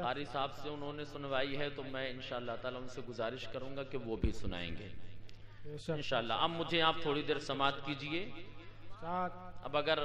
आरी साहब से उन्होंने सुनवाई है तो मैं इनशाला ताला उनसे गुजारिश करूँगा कि वो भी सुनाएँगे इन अब मुझे आप थोड़ी देर समाप्त कीजिए अब अगर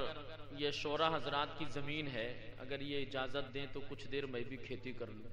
ये शोरा हजरात की ज़मीन है अगर ये इजाज़त दें तो कुछ देर मैं भी खेती कर लूँ।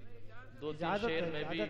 दो तीन शेर मैं भी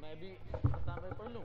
मैं भी किताब पढ़ लूँ?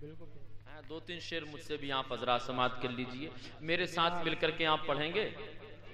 बिल्कुल हाँ, दो तीन शेर मुझसे भी आप हजरा समात कर लीजिए। मेरे साथ मिलकर के आप पढ़ेंगे?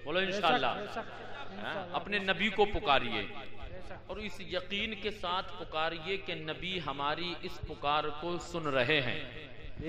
बोलो बेशक, हाँ, अपने नबी को पुकारिए। और इस यकीन के साथ पुकारिए कि नबी हमारी इस पुकार को सुन रहे हैं।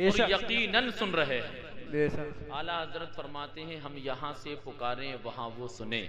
और यकीनन सुन रहे हैं। आला हज़रत फरमाते हैं हम यहाँ से पुकारें वहाँ वो सुने।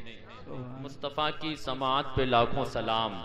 मुस्तफ़ा की समात पे लाखों सलाम।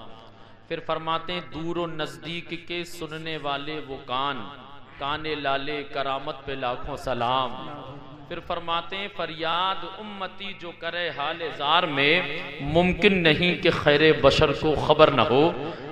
फिर फरमाते हैं दूर और नज़दीक के सुनने वाले वो कान काने लाले करामत पे लाखों सलाम। फिर फरमाते हैं, फरियाद उम्मती जो करे हाल जार में, मुमकिन नहीं कि खैर बशर को खबर न हो,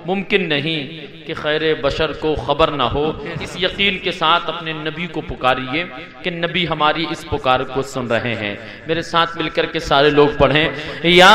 मुमकिन नहीं कि खैर बशर को खबर ना हो। इस यकीन के साथ अपने नबी को पुकारिए कि नबी हमारी इस पुकार को सुन रहे हैं। मेरे साथ मिलकर के सारे लोग पढ़ें, या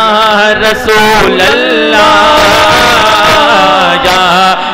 रसूल अल्लाह या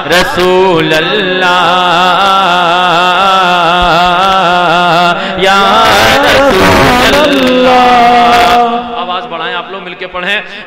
रसूल अल्लाह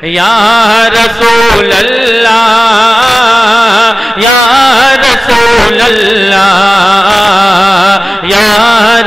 या रसूल अल्लाह या रसूल अल्लाह या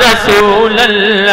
रसूल अल्लाह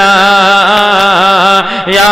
या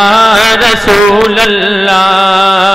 रसूल अल्लाह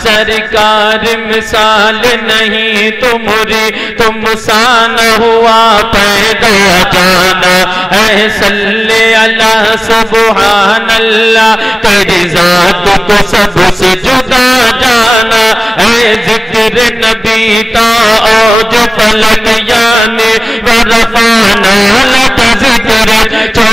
सरकार मिसाल नहीं तुमरी, तुम सान हुआ पैदा जाना। है सल्ले अला सुबहान अल्लाह तेरी जात को सबसे जुदा जाना। है ज़िक्र नबी ता, औज फलक यानी वरफाना लक ज़िक्र। जो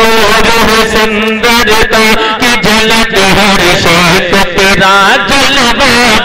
और सुंदरता की झलक हर शेख तेरा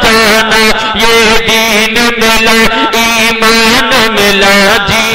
जलवा ये दीन मिला ईमान मिला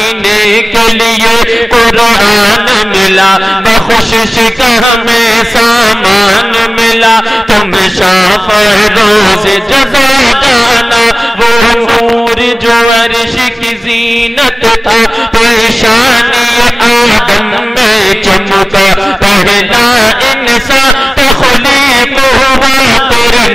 जीने के लिए कुरान मिला। बख्शिश का हमें सामान मिला। तुम शाफ रोज जजा जाना वो नूर जो अर्श की जीनत था पेशानी आदम में चमका। पहला इंसान तखलीक हुआ, तेरे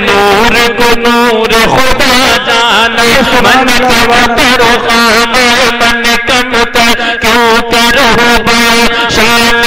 नूर को नूर खुदा जाना। मन खाम मन क्यों करो शान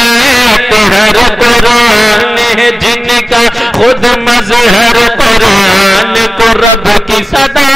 कुरान है जिनका खुद मजहर कुरान को रब की सदा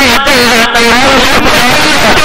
जाना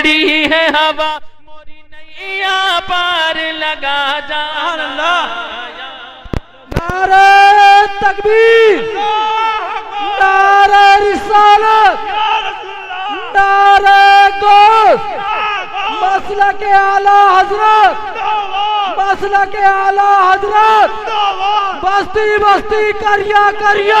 बस्ती करिया करिया।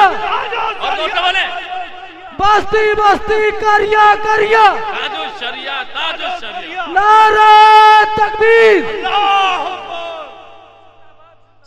बस्ती बस्ती करिया करिया। नारा शरिया ताजो शरिया। नारे तकबीर।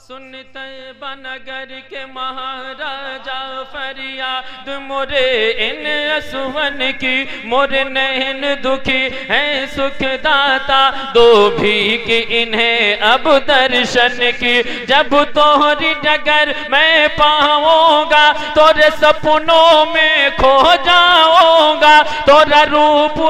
सुनते बनगर के महाराजा फरियाद, मोरे इन असुवन की, मोरे नैन दुखी है सुखदाता। दो भी कि इन्हें अब दर्शन की, जब तोहरी डगर मैं पाऊँगा, तोरे सपनों में खो जाऊँगा, तोरा रूप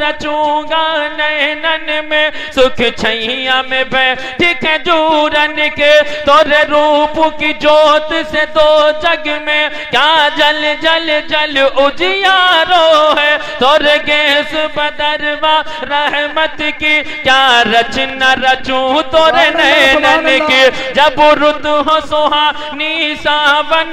रचूँगा नैनन में, सुख छैया में बैठ के जूरन के, तोरे तोरे रूप की जोत से दो जग में क्या जल जल जल उजियारो है? तोरे गेस बदरवा रहमत की क्या रचना रचू तोरे नैनन की? जब रुत हो सुहानी सावन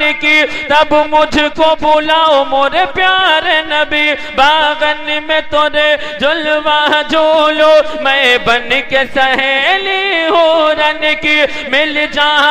की तब मुझको बुलाओ मोरे प्यारे नबी। बागन में तोरे जुलवा झूलो मैं बन के सहेली हूँ रन की। मिल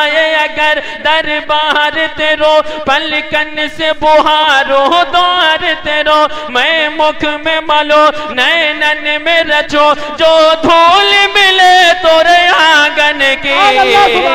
जाए अगर दरबार तेरो पलकन से बुहारो द्वार तेरो। मैं मुख में मलो नैनन में रचो। जो धूल मिले तोरे आँगन की।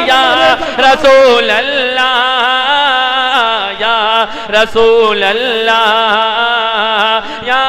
या रसूल अल्लाह या रसूल अल्लाह या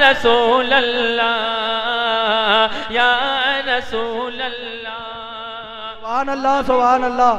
रसूल अल्लाह सुभान अल्लाह सुबहान अल्लाह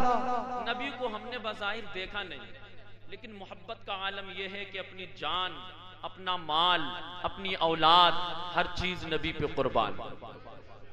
नबी को हमने बाहिर देखा नहीं, लेकिन मोहब्बत का आलम यह है कि अपनी जान, अपना माल, अपनी औलाद, हर चीज़ नबी पे कुर्बान।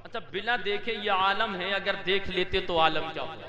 अच्छा बिना देखे ये आलम है, अगर देख लेते तो आलम क्या होता?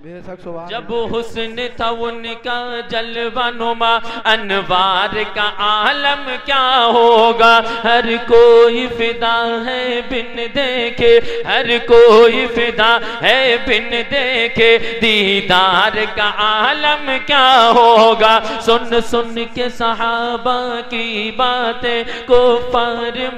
जब हुस्न था उनका जलवा नुमा अनवार का आलम क्या होगा? हर कोई फिदा है बिन देखे, हर कोई फिदा है बिन देखे, दीदार का आलम क्या होगा? सुन सुन के सहाबा की बातें को पर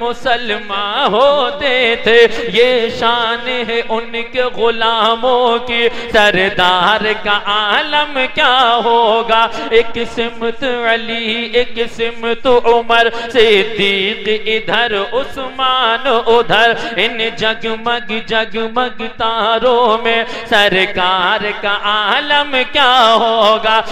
मुसलमान होते थे। ये शान है उनके गुलामों की, सर सरदार का आलम क्या होगा? एक सिमत अली, एक सिमत उमर, सिद्दीक इधर, उस्मान उधर। इन जगमग जगमग तारों में सरकार का आलम क्या होगा?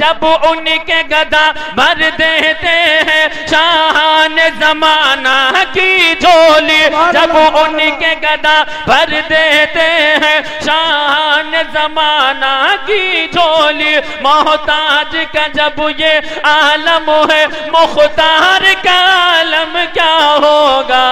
जब उनके गदा भर देते हैं शाहान जमाना की झोली। जब उनके गदा भर देते हैं शाहान जमाना की झोली। मोहताज का जब ये आलम है, मुख्तार का आलम क्या होगा?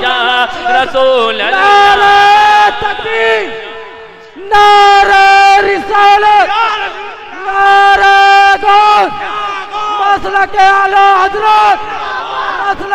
या रसूल के आला हज़रत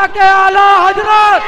के आला हज़रत।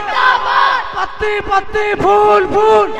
पत्ती पत्ती फूल फूल।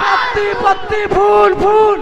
पत्ती पत्ती फूल फूल।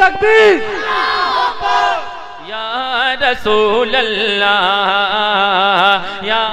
तकबीर या रसूल अल्लाह या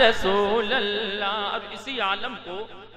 रसूल अल्लाह अब इसी आलम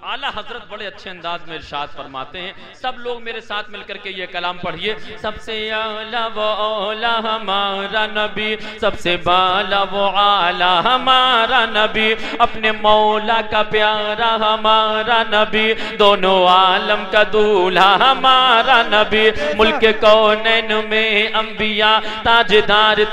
आला हज़रत बड़े अच्छे अंदाज में इरशाद फरमाते हैं। सब लोग मेरे साथ मिलकर के ये कलाम पढ़िए। सबसे आला वो औला हमारा नबी, सबसे बाला वो आला हमारा नबी। अपने मौला का प्यारा हमारा नबी, दोनों आलम का दूल्हा हमारा नबी। मुल्क कौनैन में अंबिया? ताजदार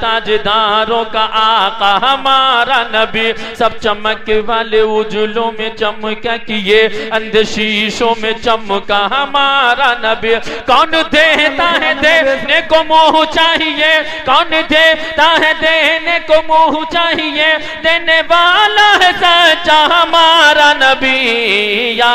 ताजदारों का आका हमारा नबी। सब चमक वाले उजलों में चमका किए। अंधशीशों में चमका हमारा नबी। कौन देता है देने को मोह चाहिए? कौन देता है देने को मोह चाहिए? देने वाला है सच्चा हमारा नबी। या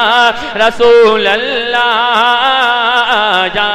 रसूल अल्लाह या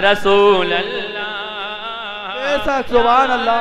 रसूल अल्लाह बेशक सुभान अल्लाह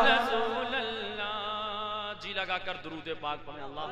जी लगाकर दुरूद पाक पढ़े। अल्लाह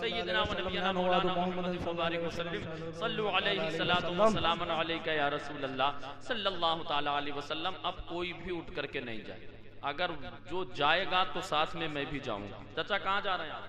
सैयदना व नबियना मौलाना मुहम्मद मुबारक वसल्लम सल्लु अलैहि सलातु व सलामन अलैका या रसूल अल्लाह सल्लल्लाहु ताला अलैहि वसल्लम कोई भी उठ करके नहीं जाए। अगर जो जाएगा तो साथ में मैं भी जाऊँगा। चाचा, कहाँ जा रहे हैं आप?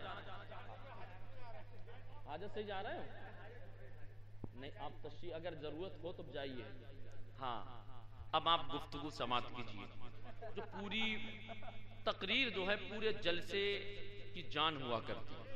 हाजत से जा रहे हो? नहीं, आप तशी अगर ज़रूरत हो तो जाइए। हाँ अब आप गुफ्तगु समाप्त कीजिए। जो पूरी तकरीर जो है, पूरे जलसे की जान हुआ करती है।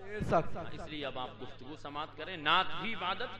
इसलिए अब आप गुफ्तु समाप्त करें। नात भी इबादत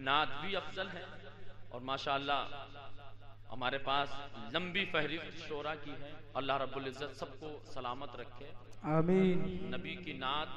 नात भी अफजल है। और माशाल्लाह हमारे पास लंबी फहरिस्त शोरा की है। अल्लाह रब्बुल इज़्ज़त सबको सलामत रखे। आमीन। नबी की नात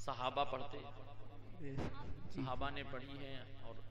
सहाबा पढ़ते। सहाबा ने पढ़ी है और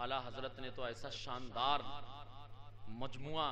आला हज़रत ने तो ऐसा शानदार मजमुआ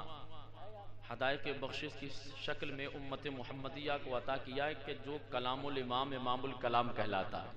हदाय के बख्शिश की शक्ल में उम्मत मोहम्मदिया को अता किया है कि जो कलामुल इमाम इमामुल कलाम कहलाता है।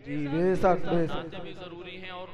जी बेशक बेशक भी ज़रूरी हैं और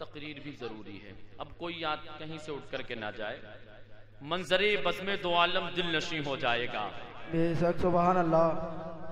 तकरीर भी ज़रूरी है। अब कोई याद कहीं से उठ करके ना जाए। मंजरे बस में दो आलम दिल नशी हो जाएगा। बेशक सुबहान अल्लाह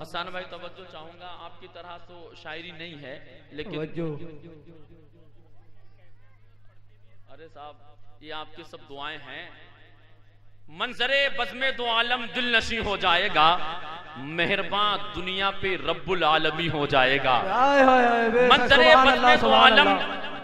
हसान भाई तवज्जो चाहूँगा आपकी तरह तो शायरी नहीं है लेकिन अरे साहब ये आपकी सब दुआएँ हैं। मंजरे बज़मे दो आलम दिल नशी हो जाएगा। मेहरबान दुनिया पे रब्बुल आलमी हो जाएगा। मंजरे बज़मे दो आलम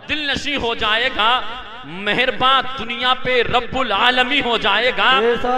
दिल नशी हो जाएगा। मेहरबान दुनिया पे रब्बुल आलमी हो जाएगा।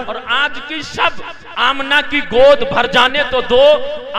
और आज की शब आमना की गोद भर जाने तो दो।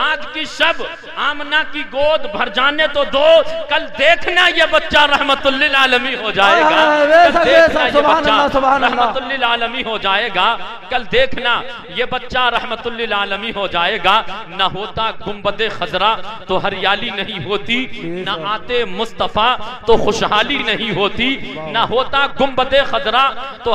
आज की शब आमना की गोद भर जाने तो दो। कल देखना ये बच्चा रहमतुल्लिल आलमी हो जाएगा। हाँ, कल देखना ये बच्चा हो जाएगा। कल देखना ये बच्चा रहमतुल्लिल आलमी हो जाएगा। न होता गुंबद खजरा तो हरियाली नहीं होती न आते मुस्तफ़ा तो खुशहाली नहीं होती न होता गुंबद खजरा तो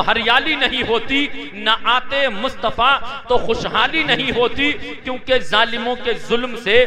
हरियाली नहीं होती न आते मुस्तफ़ा तो खुशहाली नहीं होती क्योंकि जालिमों के जुल्म से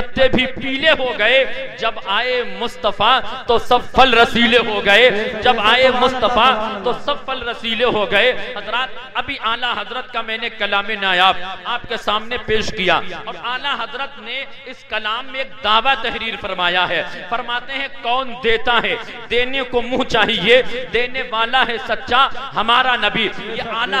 पत्ते भी पीले हो गए। जब आए मुस्तफ़ा तो सब फल रसीले हो गए। जब आए मुस्तफ़ा तो सब फल रसीले हो गए। हज़रत, अभी आला हज़रत का मैंने कलाम नायाब आपके सामने पेश किया। और आला हज़रत ने इस कलाम में एक दावा तहरीर फरमाया है। फरमाते हैं, कौन देता है? देने को मुँह चाहिए, देने वाला है सच्चा हमारा नबी। ये आला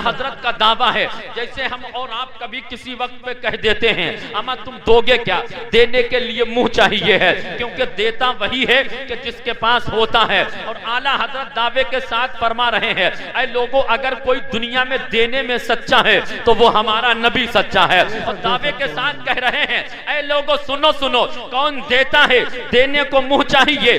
हज़रत का दावा है। जैसे हम और आप कभी किसी वक्त पे कह देते हैं अमा तुम दोगे क्या? देने के लिए मुँह चाहिए है, क्योंकि देता वही है कि जिसके पास होता है। और आला हज़रत दावे के साथ फरमा रहे हैं, ऐ लोगों, अगर कोई दुनिया में देने में सच्चा है तो वो हमारा नबी सच्चा है। और दावे के साथ कह रहे हैं, ऐ लोगों, सुनो सुनो, कौन देता है? देने को मुँह चाहिए,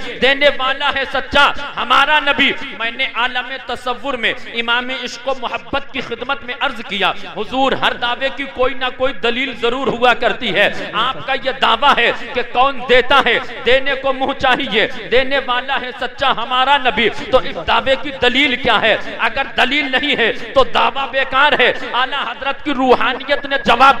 देने वाला है सच्चा, हमारा नबी। मैंने आलम तस्वुर में, इमाम इश्क मोहब्बत की खिदमत में अर्ज़ किया, हुजूर, हर दावे की कोई ना कोई दलील ज़रूर हुआ करती है। आपका यह दावा है कि कौन देता है? देने को मुँह चाहिए। देने वाला है सच्चा हमारा नबी। तो इस दावे की दलील क्या है? अगर दलील नहीं है तो दावा बेकार है। आला हज़रत की रूहानियत ने जवाब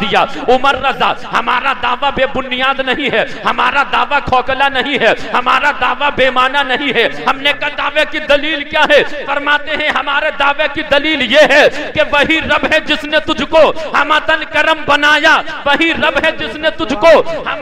दिया, उमर रजा, हमारा दावा बेबुनियाद नहीं है। हमारा दावा खोखला नहीं है। हमारा दावा बेमाना नहीं है। हमने कहा, दावे की दलील क्या है? फरमाते हैं, हमारे दावे की दलील ये है कि वही रब है जिसने तुझको हमतन करम बनाया। वही रब है जिसने तुझको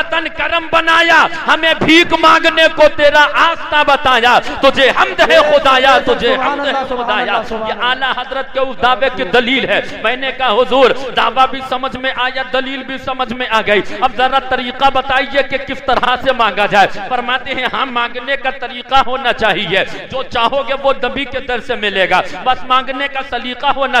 हमतन करम बनाया हमें भीख मांगने को तेरा आस्था बताया। तुझे हमद है खुदाया तुझे हमद है खुदाया। ये आला हज़रत के उस दावे की दलील है। मैंने कहा हुजूर दावा भी समझ में आया दलील भी समझ में आ गई। अब जरा तरीका बताइए कि किस तरह से मांगा जाए। फरमाते हैं हम मांगने का तरीका होना चाहिए। जो चाहोगे वो नबी के दर से मिलेगा। बस मांगने का सलीका होना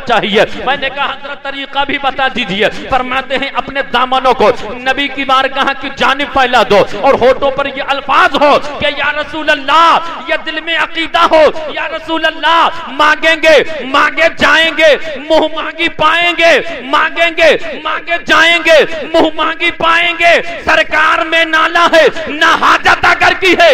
चाहिए। मैंने कहा हज़रत तरीका भी बता दीजिए। फरमाते हैं अपने दामनों को नबी की बारगाह की जानिब फैला दो। और होठों पर ये अल्फाज हो कि या रसूल अल्लाह ये दिल में अकीदा हो या रसूल अल्लाह मांगेंगे मांगे जाएँगे मुँह मांगी पाएँगे मांगेंगे मांगे जाएँगे मुँह मांगी पाएँगे। सरकार में नाला है ना हाजत अगर की है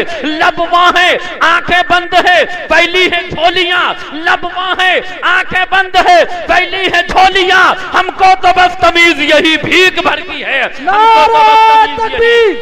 लब वहाँ है आँखें बंद है पहली है झोलियाँ लब वहाँ है आँखें बंद है पहली है झोलियाँ। हमको तो बस तमीज यही भीख भर की है हमको तो बस तमीज तकबीर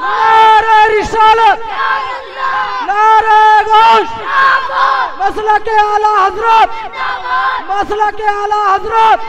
नारे रिसालत। नारे गोश मसला के आला हज़रत। मसला के आला हज़रत।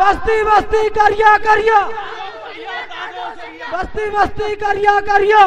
बस्ती बस्ती करिया करिया। बस्ती बस्ती करिया करिया।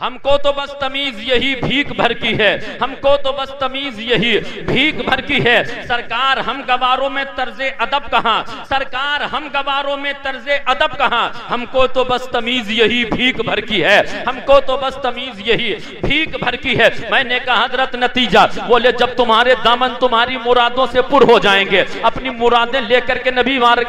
हमको तो बस तमीज यही भीख भर की है। हमको तो बस तमीज यही भीख भर की है। सरकार हम गवारों में तर्ज अदब कहा? सरकार हम गवारों में तर्ज अदब कहा? हमको तो बस तमीज यही भीख भर की है। हमको तो बस तमीज यही भीख भर की है। मैंने कहा, हज़रत नतीजा, बोले, जब तुम्हारे दामन तुम्हारी मुरादों से पुर हो जाएँगे, अपनी मुरादें लेकर के नबी मार,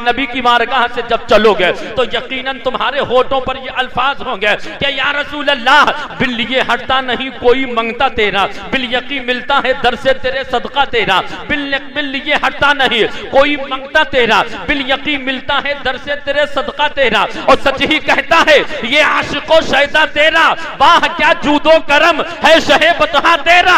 नबी की मारगाह से जब चलोगे तो यकीनन तुम्हारे होठों पर ये अल्फाज होंगे कि, या रसूल अल्लाह बिल लिए हटता नहीं, कोई मंगता तेरा। बिल यकी मिलता है, दर से तेरे सदका तेरा। बिल बिल लिए हटता नहीं, कोई मंगता तेरा। बिल यकी मिलता है, दर से तेरे सदका तेरा। और सच ही कहता है, ये आशिको शैदा तेरा। वाह, क्या जूदो करम है शहे बतहा तेरा।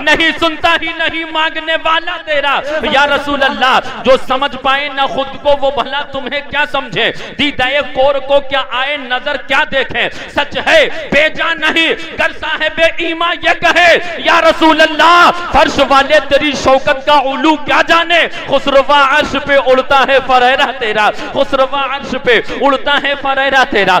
नहीं सुनता ही नहीं मांगने वाला तेरा। या रसूल अल्लाह जो समझ पाए ना खुद को, वो भला तुम्हें क्या समझे? दीदाए कोर को क्या आए, नज़र क्या देखे? सच है बेजा नहीं नहीं कर साहेब ईमा ये कहे, या रसूल अल्लाह फर्श वाले तेरी शौकत का उलू क्या जाने? खुसरवा अर्श पे उड़ता है फरेरा तेरा, खुसरवा अर्श पे उड़ता है फरेरा तेरा।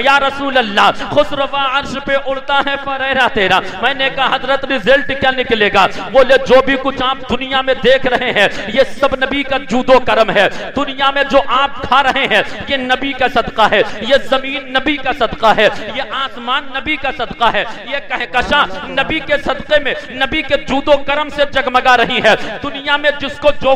या रसूल अल्लाह खुसरवा अर्श पे उड़ता है फरेरा तेरा। मैंने कहा, हज़रत रिज़ल्ट क्या निकलेगा? बोले, जो भी कुछ आप दुनिया में देख रहे हैं, ये सब नबी का जूदो करम है। दुनिया में जो आप खा रहे हैं, ये नबी का सदका है। ये ज़मीन नबी का सदका है। ये आसमान नबी का सदका है। ये कहकशा नबी के सदके में, नबी के जूदो करम से जगमगा रही है। दुनिया में जिसको जो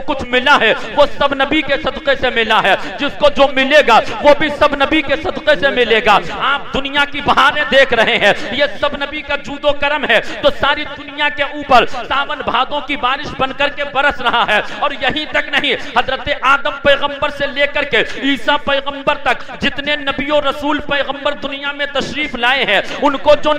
कुछ मिला है, वो सब नबी के सदके से मिला है। जिसको जो मिलेगा, वो भी सब नबी के सदके से मिलेगा। आप दुनिया की बहारें देख रहे हैं। ये सब नबी का जूदो करम है। तो सारी दुनिया के ऊपर सावन भादों की बारिश बनकर के बरस रहा है। और यहीं तक नहीं, हज़रत आदम पैगंबर से लेकर के ईसा पैगंबर तक जितने नबियों रसूल पैगंबर दुनिया में तशरीफ़ लाए हैं, उनको जो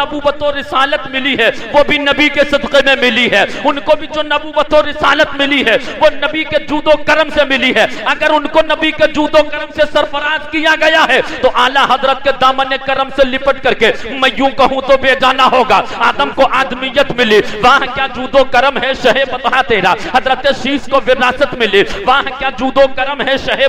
नबूबत और रिसालत मिली है, वो भी नबी के सदक़े में मिली है। उनको भी जो नबूबत और रिसालत मिली है, वो नबी के जूदो करम से मिली है। अगर उनको नबी के जूदो करम से सरफराज किया गया है तो आला हज़रत के दामन करम से लिपट करके मैं यूँ कहूँ तो बेजाना होगा। आदम को आदमियत मिली, वहाँ क्या जूदो करम है शहे बता तेरा? हज़रत शीश को विरासत मिली, वहाँ क्या जूदो करम है शहे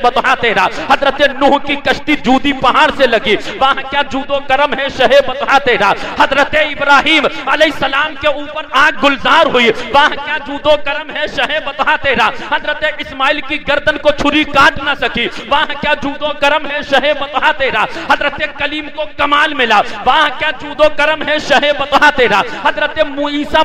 बता तेरा? हज़रत नूह की कश्ती जूदी पहाड़ से लगी, वहाँ क्या जूदो करम है शहे बता तेरा? हज़रत इब्राहिम सलाम के ऊपर आग गुलजार हुई। वहाँ, क्या जूदो करम है, शहे बता तेरा। हज़रत इस्माइल की गर्दन को छुरी काट ना सकी। वहाँ, क्या जूदो करम है, शहे बता तेरा। हज़रत कलीम को कमाल मिला। वहाँ, क्या जूदो करम है, शहे बता तेरा। हज़रत मुईसा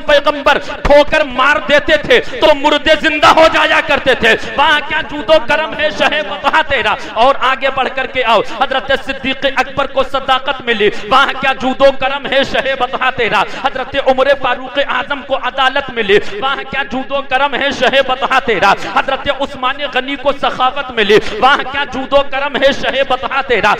पैगंबर ठोकर मार देते थे तो मुर्दे ज़िंदा हो जाया करते थे। वहाँ, क्या जूदो करम है, शहे बता तेरा। और आगे बढ़ करके आओ। हज़रत सिद्दीक अकबर को सदाकत मिली। वहाँ, क्या जूदो करम है शहे बता तेरा हज़रत उम्र फारूक आज़म को अदालत मिली। वहाँ क्या जूदो करम है शहे बता तेरा हज़रत उस्मान गनी को सखावत मिली। वहाँ क्या जूदो करम है शहे बता तेरा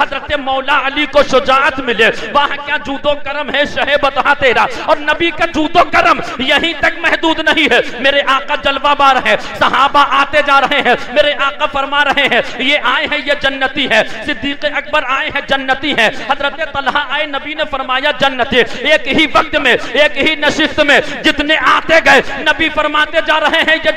हज़रत मौला अली को शुजात मिले। वहाँ क्या जूदो करम है शहे बता तेरा और नबी का जूदो करम यहीं तक महदूद नहीं है। मेरे आका जलवा बार है। सहाबा आते जा रहे हैं। मेरे आका फरमा रहे हैं, ये आए हैं, ये जन्नती है। सिद्दीक अकबर आए हैं, जन्नती है। हज़रत तलहा आए, नबी ने फरमाया जन्नती एक ही वक्त में, एक ही नशिस्त में जितने आते गए, नबी फरमाते जा रहे हैं, ये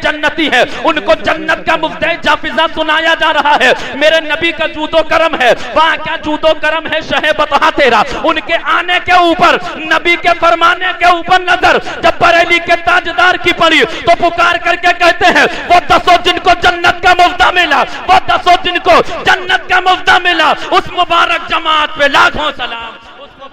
जन्नती है। उनको जन्नत का मुफ़्त जाफिजा सुनाया जा रहा है। मेरे नबी का जूदो करम है। वहाँ क्या जूदो करम है? शहे बता तेरा। उनके आने के ऊपर, नबी के फरमाने के ऊपर नज़र। जब बरेली के ताजदार की पड़ी तो पुकार करके कहते हैं, वो दसों जिनको जन्नत का मुफ्ता मिला, वो दसों जिनको जन्नत का मुफ्ता मिला। उस मुबारक जमात पे लाखों सलाम।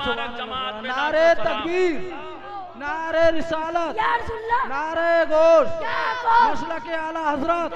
जमात नारे तकबीर नारे रिसालत नारे गोश मसला के आला हज़रत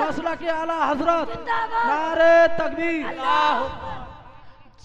मसला के आला हज़रत नारे तकबीर।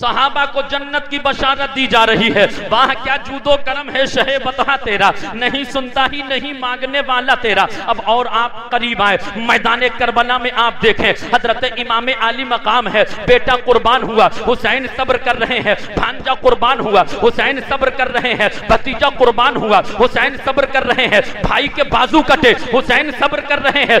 सहाबा को जन्नत की बशारत दी जा रही है। वहाँ, क्या जूदो करम है शहे बता तेरा। नहीं सुनता ही नहीं मांगने वाला तेरा। अब और आप करीब आए। मैदान करबला में आप देखें। हज़रत इमाम आली मकाम है। बेटा कुर्बान हुआ। हुसैन सब्र कर रहे हैं। भांजा कुर्बान हुआ। हुसैन सब्र कर रहे हैं। भतीजा कुर्बान हुआ। हुसैन सब्र कर रहे हैं। भाई के बाजू कटे। हुसैन सब्र कर रहे हैं।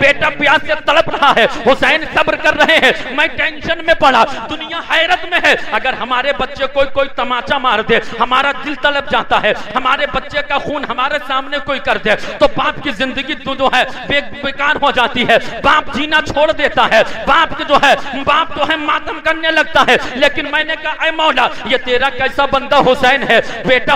बेटा प्यास से तड़प रहा है। हुसैन सब्र कर रहे हैं। मैं टेंशन में पड़ा। दुनिया हैरत में है। अगर हमारे बच्चे कोई कोई तमाचा मार दे हमारा दिल तलब जाता है हमारे बच्चे का खून हमारे सामने कोई कर दे तो बाप की ज़िंदगी तो जो है बे, बेकार हो जाती है। बाप जीना छोड़ देता है। बाप जो है बाप तो है मातम करने लगता है। लेकिन मैंने कहा मौला ये तेरा कैसा बंदा हुसैन है? बेटा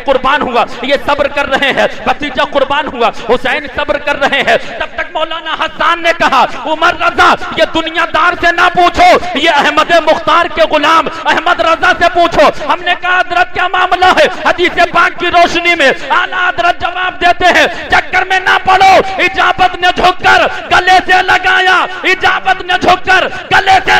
कुर्बान हुआ ये सब्र कर रहे हैं। भतीजा कुर्बान हुआ हुसैन सब्र कर रहे हैं। तब तक मौलाना हसान ने कहा उमर रजा ये दुनियादार से ना पूछो ये अहमद मुख्तार के गुलाम अहमद रजा से पूछो। हमने कहा हज़रत क्या मामला है? हदीस पाक की रोशनी में आला हज़रत जवाब देते हैं चक्कर में ना पड़ो। इजाबत ने झुककर गले से लगाया इजाबत ने झुककर गले से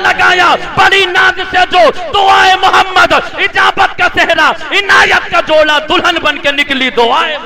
लगाया। बड़ी नाज से जो दुआए मोहम्मद इजाबत का सेहरा इनायत का जोड़ा दुल्हन बन के निकली दुआए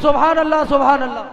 सुभान अल्लाह सुभान अल्लाह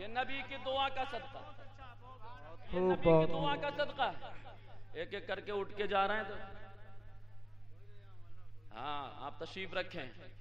ये नबी की दुआ का सदका। दुआ का सदका। एक एक करके उठ के जा रहे हैं तो हाँ आप तशरीफ़ रखें।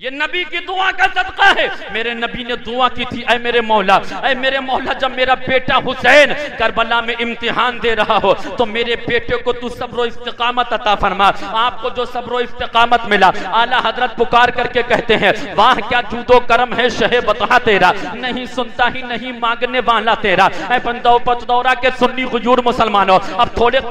ये नबी की दुआ का सदका है। मेरे नबी ने दुआ की थी, ऐ मेरे मौला, ऐ मेरे मौला, जब मेरा बेटा हुसैन करबला में इम्तिहान दे रहा हो तो मेरे बेटे को तू सब्र इस्तकामत अता फरमा। आपको जो सब्र इस्तकामत मिला, आला हज़रत पुकार करके कहते हैं, वाह, क्या जूदो करम है शहे बता तेरा। नहीं सुनता ही नहीं मांगने वाला तेरा। ऐ बंदो पचदौरा के सुन्नी गुजूर मुसलमानों, अब थोड़े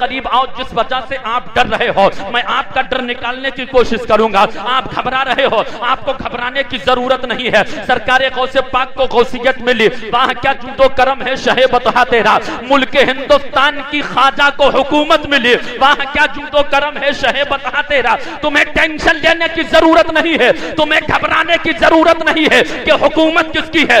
करीब आओ, जिस वजह से आप डर रहे हो, मैं आपका डर निकालने की कोशिश करूँगा। आप घबरा रहे हो आपको घबराने की ज़रूरत नहीं है। सरकार पाक को गौसियत मिली। वहाँ क्या जूदो करम है शहे बता तेरा? मुल्क हिंदुस्तान की खाजा को हुकूमत मिली। वहाँ क्या जूदो करम है शहे बता तेरा? तुम्हें टेंशन लेने की ज़रूरत नहीं है। तुम्हें घबराने की ज़रूरत नहीं है कि हुकूमत किसकी है।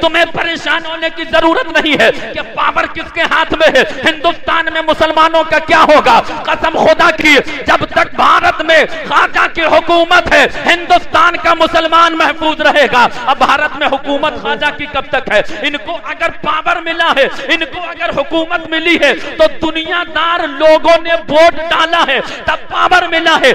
तुम्हें परेशान होने की ज़रूरत नहीं है कि पावर किसके हाथ में है। हिंदुस्तान में मुसलमानों का क्या होगा? कसम खुदा की, जब तक भारत में खाजा की हुकूमत है, हिंदुस्तान का मुसलमान महफूज रहेगा। अब भारत में हुकूमत खाजा की कब तक है? इनको अगर पावर मिला है, इनको अगर हुकूमत मिली है तो दुनियादार लोगों ने वोट डाला है, तब पावर मिला है।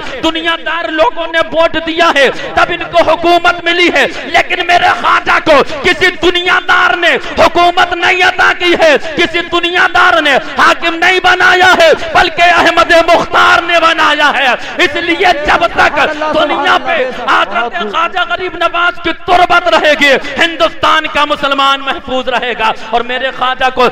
दुनियादार लोगों ने वोट दिया है, तब इनको हुकूमत मिली है। लेकिन मेरे खाजा को किसी दुनियादार ने हुकूमत नहीं अदा की है, किसी दुनियादार ने हाकिम नहीं बनाया है, बल्कि अहमद मुख्तार ने बनाया है। इसलिए जब तक दुनिया पे हज़रत ख्वाजा गरीब नवाज़ की तुरबत रहेगी। हिंदुस्तान का मुसलमान महफूज रहेगा। और मेरे ख्वाजा को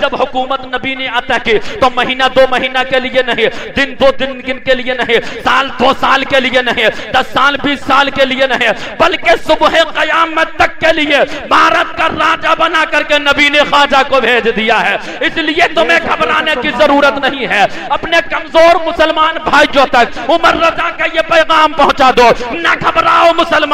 जब हुकूमत नबी ने अता की तो महीना दो महीना के लिए नहीं, दिन दो दिन के लिए नहीं, साल दो साल के लिए नहीं, दस साल, बीस साल के लिए नहीं, बल्कि सुबह कयामत तक के लिए भारत का राजा बना करके नबी ने ख्वाजा को भेज दिया है। इसलिए तुम्हें घबराने की ज़रूरत नहीं है। अपने कमज़ोर मुसलमान भाइयों तक उमर रजा का ये पैगाम पहुँचा दो। ना घबराओ मुसलमानों।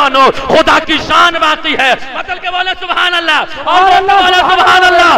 खुदा की शान बाकी है। बदल के बोले सुबहान अल्लाह और बोले सुबहान अल्लाह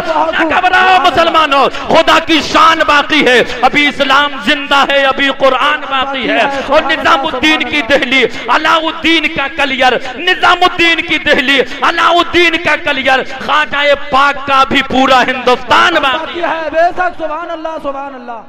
घबराओ मुसलमानों खुदा की शान बाकी है। अभी इस्लाम ज़िंदा है अभी कुरान बाकी है। और निजामुद्दीन की दहली अलाउद्दीन का कलियर निजामुद्दीन की दहली अलाउद्दीन का कलियर खाजा पाक का भी पूरा हिंदुस्तान बाकी है बेशक सुभान अल्लाह सुभान अल्लाह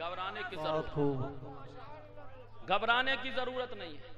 घबराने की ज़रूरत घबराने की ज़रूरत नहीं है।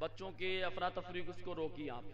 बच्चों के अफरा तफरी उसको रोकी आप।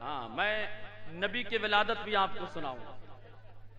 हाँ मैं नबी के विलादत भी आपको सुनाऊँगा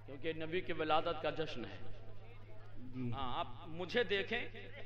क्योंकि नबी के विलादत का जश्न है। हाँ आप मुझे देखें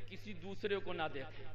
किसी दूसरे को ना देखें।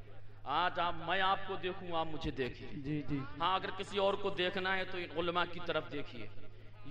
आज आप मैं आपको देखूँ आप मुझे देखिए। जी जी। हाँ अगर किसी और को देखना है तो उलमा की तरफ़ देखिए।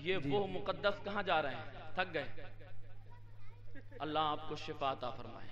ये वो मुकद्दस कहाँ जा रहे हैं? थक गए। अल्लाह आपको शिफाता फरमाए।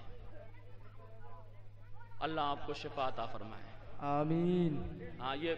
अल्लाह आपको शिफाता फरमाए। आमीन। हाँ ये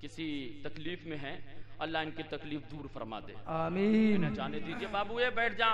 किसी तकलीफ़ में है अल्लाह इनकी तकलीफ़ दूर फरमा दे। आमीन। जाने दीजिए। बाबू ये बैठ जा।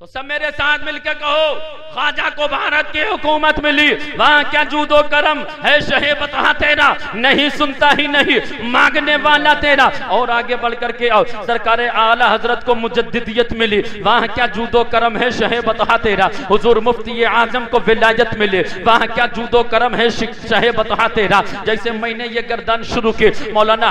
तो सब मेरे साथ मिलकर कहो, ख्वाजा को भारत की हुकूमत मिली। वहाँ क्या जूदो करम? है शहे बता तेरा। नहीं सुनता ही नहीं, मांगने वाला तेरा। और आगे बढ़ करके आओ, सरकार आला हज़रत को मुजद्दिदियत मिली। वहाँ क्या जूदो करम? है शहे बता तेरा। हुजूर मुफ्ती आज़म को विलायत मिली। वहाँ क्या जूदो करम? है शहे बता तेरा। जैसे मैंने ये गर्दन शुरू की, मौलाना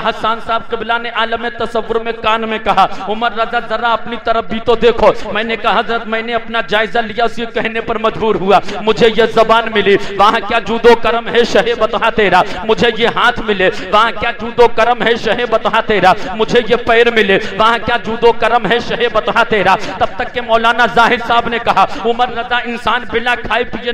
हसान साहब कबिला ने आलम तस्वुर में कान में कहा, उमर रजा, जरा अपनी तरफ़ भी तो देखो। मैंने कहा हज़रत मैंने अपना जायजा लिया उसके कहने पर मजबूर हुआ, मुझे ये जबान मिली, वहाँ क्या जूदो करम है शहे बता तेरा? मुझे ये हाथ मिले, वहाँ क्या जूदो करम है शहे बता तेरा? मुझे ये पैर मिले, वहाँ क्या जूदो करम है शहे बता तेरा? तब तक के मौलाना जाहिद साहब ने कहा, उमर रजा इंसान बिना खाए पिए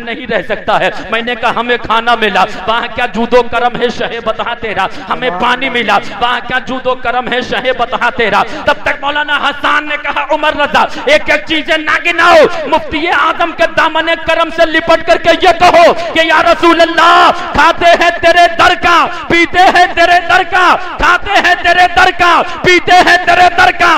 नहीं रह सकता है। मैंने कहा, हमें खाना मिला, वहाँ क्या जूदो करम है शहे बता तेरा? हमें पानी मिला, वहाँ क्या जूदो करम है शहे बता तेरा? तब तक मौलाना हसान ने कहा, उमर रजा एक एक चीज़ें ना गिनाओ मुफ्ती आदम के दामन करम से लिपट करके ये कहो कि, या रसूल अल्लाह खाते हैं तेरे दर का, पीते हैं तेरे दर का, खाते हैं तेरे दर का, पीते हैं तेरे दर का,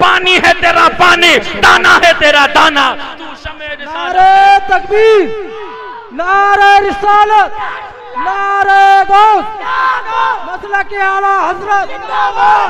पानी है तेरा पानी, दाना है तेरा दाना। नारे तकबीर, नारे रिसालत, नारे गौस मसला के आला हज़रत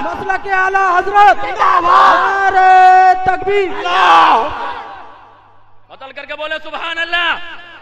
मसला के आला हज़रत। नारे तकबीर। करके बोले सुबहान अल्लाह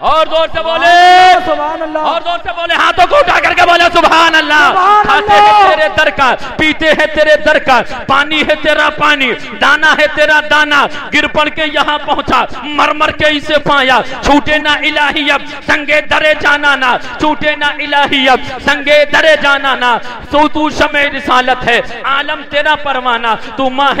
और ज़ोर से बोले। अल्लाह और ज़ोर से बोले हाथों को उठा करके बोले सुबहान अल्लाह। खाते हैं तेरे दर का पीते हैं तेरे दर का पानी है तेरा पानी दाना है तेरा दाना। गिर पड़ के यहाँ पहुँचा मर मर के इसे पाया। छूटे ना इलाही अब संगे दरे जाना ना। छूटे ना इलाही अब संगे दरे जाना ना। तो तू शमे रिसालत है आलम तेरा परवाना। तू माह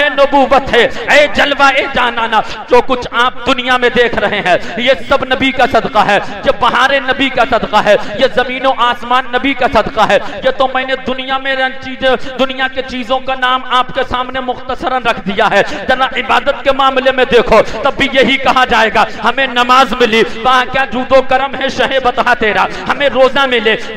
नबूबत है ए जलवा ए जाना ना। जो कुछ आप दुनिया में देख रहे हैं ये सब नबी का सदका है। ये बहारे नबी का सदका है। ये जमीनों आसमान नबी का सदका है। ये तो मैंने दुनिया में चीज़ें, दुनिया के चीज़ों का नाम आपके सामने मुख्तसरन रख दिया है। जना इबादत के मामले में देखो, तब भी यही कहा जाएगा, हमें नमाज़ मिली, वहाँ क्या जूदो करम है शहे बता तेरा? हमें रोजा मिले,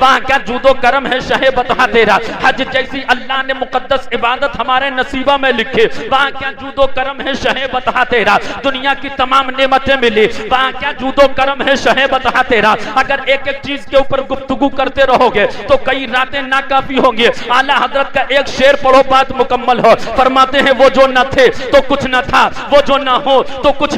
वहाँ क्या जूदो करम है शहे बता तेरा? हज जैसी अल्लाह ने मुकद्दस इबादत हमारे नसीबा में लिखी, वहाँ क्या जूदो करम है शहे बता तेरा? दुनिया की तमाम नेमतें मिली, वहाँ क्या जूदो करम है शहे बता तेरा अगर एक एक चीज़ के ऊपर गुफ्तगू करते रहोगे तो कई रातें नाकाफी होंगी। आला हज़रत का एक शेर पढ़ो, बात मुकम्मल हो। फरमाते हैं, वो जो न थे तो कुछ न था। वो जो न हो तो कुछ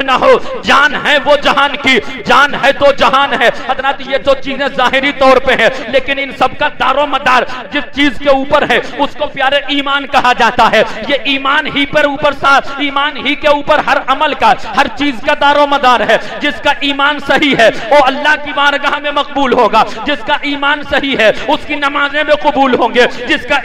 न हो। जान है वो जहान की। जान है तो जहान है। हज़रत, ये तो चीज़ें जाहिरी तौर पे है, लेकिन इन सब का दारो मदार जिस चीज़ के ऊपर है, उसको प्यारे ईमान कहा जाता है। ये ईमान ही पर ऊपर ईमान ही के ऊपर हर अमल का, हर चीज़ का दारो मदार है। जिसका ईमान सही है वो अल्लाह की बारगाह में मकबूल होगा। जिसका ईमान सही है, उसकी नमाजें में कबूल होंगे। जिसका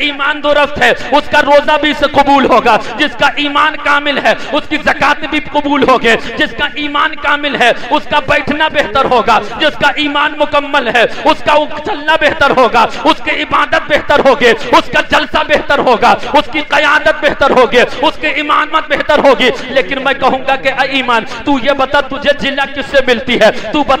ईमान दुरुस्त है, उसका रोजा भी कबूल होगा। जिसका ईमान कामिल है, उसकी जक़ात भी कबूल होगे। जिसका ईमान कामिल है, उसका बैठना बेहतर होगा। जिसका ईमान मुकम्मल है, उसका चलना बेहतर होगा। उसकी इबादत बेहतर होगी, उसका जलसा बेहतर होगा। उसकी कयादत बेहतर होगी, उसकी इमामत बेहतर होगी। लेकिन मैं कहूँगा कि ईमान, तू ये बता, तुझे जिला किससे मिलती है? तू बता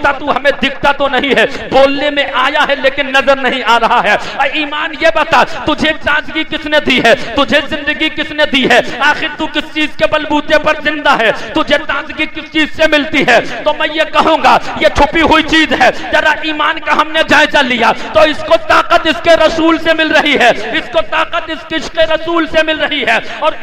तू हमें दिखता तो नहीं है, बोलने में आया है, लेकिन नज़र नहीं आ रहा है। ईमान ये बता, तुझे ताजगी किसने दी है? तुझे ज़िंदगी किसने दी है? आखिर तू किस चीज़ के बलबूते पर ज़िंदा है? तुझे ताजगी किस चीज़ से मिलती है? तो मैं ये कहूँगा, ये छुपी हुई चीज़ है, जरा ईमान का हमने जायजा लिया तो इसको ताकत इसके रसूल से मिल रही है, इसको ताकत इसके इसके रसूल से मिल रही है, और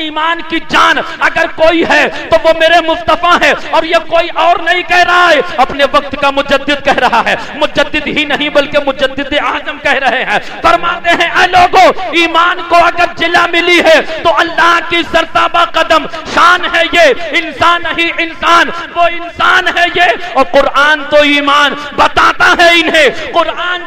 ईमान की जान अगर कोई है तो वो मेरे मुस्तफ़ा है, और ये कोई और नहीं कह रहा है, अपने वक्त का मुजद्दिद कह रहा है। मुजद्दिद ही नहीं बल्कि मुजद्दिद आज़म कह रहे हैं। फरमाते हैं "ऐ लोगों ईमान को अगर जिला मिली है तो अल्लाह की सरताबा कदम शान है ये। इंसान ही इंसान वो इंसान है ये। और कुरान तो ईमान बताता है इन्हें। कुरान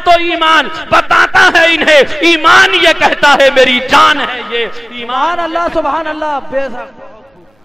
तो ईमान बताता है इन्हें। ईमान ये कहता है मेरी जान है ये। ईमान अल्लाह सुभान अल्लाह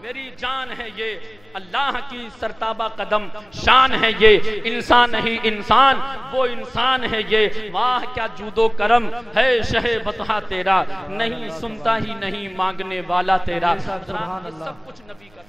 मेरी जान है ये। अल्लाह की सरताबा कदम शान है ये। इंसान नहीं इंसान वो इंसान है ये। वाह क्या जूदो करम है शहे बता तेरा। नहीं सुनता ही नहीं मांगने वाला तेरा। सब कुछ नबी का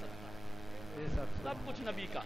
सब कुछ नबी का।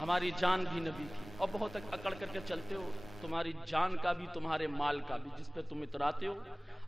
हमारी जान भी नबी की। और बहुत अकड़ करके चलते हो। तुम्हारी जान का भी तुम्हारे माल का भी जिस पे तुम इतराते हो।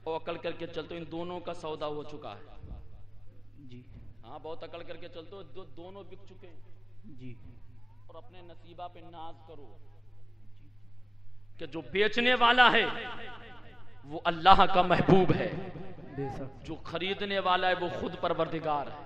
और अकड़ करके चलते हो। इन दोनों का सौदा हो चुका है। हाँ बहुत अकड़ करके चलते हो दो, दोनों बिक चुके हैं। जी। और अपने नसीबा पे नाज करो। कि जो बेचने वाला है वो अल्लाह का महबूब है। जो खरीदने वाला है वो खुद परवरदिगार है।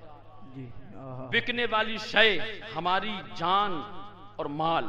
जी। बिकने वाली शय हमारी जान और माल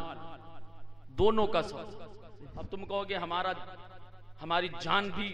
दोनों का सौदा अब तुम कहोगे हमारा हमारी जान भी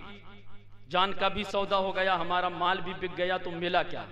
जान का भी सौदा हो गया हमारा माल भी बिक गया तो मिला क्या?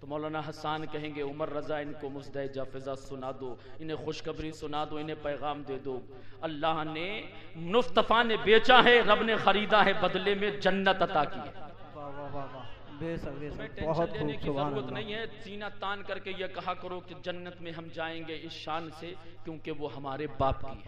तो मौलाना हसान कहेंगे उमर रजा इनको मुस्द जाफिजा सुना दो इन्हें खुशखबरी सुना दो इन्हें पैगाम दे दो। अल्लाह ने मुस्तफ़ा ने बेचा है रब ने खरीदा है बदले में जन्नत अता की है। वाह वाह वाह वाह। बेशक तुम्हें बेशक। टेंशन बहुत लेने की ज़रूरत नहीं है। सीना तान करके ये कहा करो कि जन्नत में हम जाएँगे इस शान से क्योंकि वो हमारे बाप की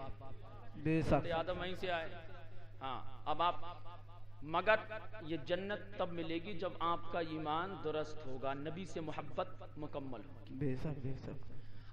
है। आदम वहीं से आए। हाँ अब आप मगर ये जन्नत तब मिलेगी जब आपका ईमान दुरुस्त होगा। नबी से मोहब्बत मुकम्मल होगी। बेशक बेशक।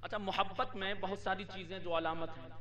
अच्छा मोहब्बत में बहुत सारी चीज़ें जो अलामत हैं।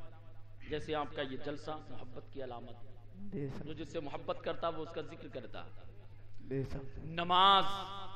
जैसे आपका ये जलसा मोहब्बत की अलामत। जो जिससे मोहब्बत करता वो उसका ज़िक्र करता। नमाज़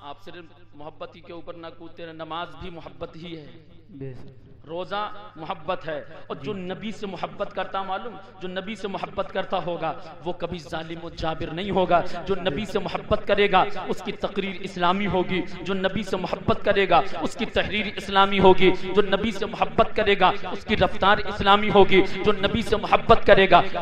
आप सिर्फ़ मोहब्बत ही के ऊपर ना कूदते रहे नमाज़ भी मोहब्बत ही है। रोजा मोहब्बत है और जो नबी से मोहब्बत करता मालूम जो नबी से मोहब्बत करता होगा वो कभी जालिम और जाबिर नहीं होगा। जो नबी से मोहब्बत करेगा उसकी तकरीर इस्लामी होगी। जो नबी से मोहब्बत करेगा उसकी तहरीर इस्लामी होगी। जो नबी से मोहब्बत करेगा उसकी रफ्तार इस्लामी होगी। जो नबी से मोहब्बत करेगा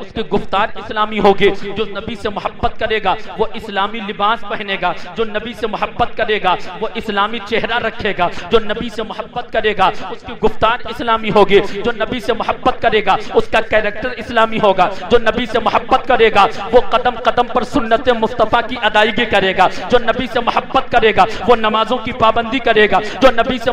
उसकी गुफ्तार इस्लामी होगी। जो नबी से मोहब्बत करेगा वो इस्लामी लिबास पहनेगा। जो नबी से मोहब्बत करेगा वो इस्लामी चेहरा रखेगा। जो नबी से मोहब्बत करेगा उसकी गुफ्तार इस्लामी होगी, जो नबी से मोहब्बत करेगा, उसका कैरेक्टर इस्लामी होगा। जो नबी से मोहब्बत करेगा, वो कदम कदम पर सुन्नत मुस्तफ़ा की अदायगी करेगा। जो नबी से मोहब्बत करेगा, वो नमाजों की पाबंदी करेगा। जो नबी से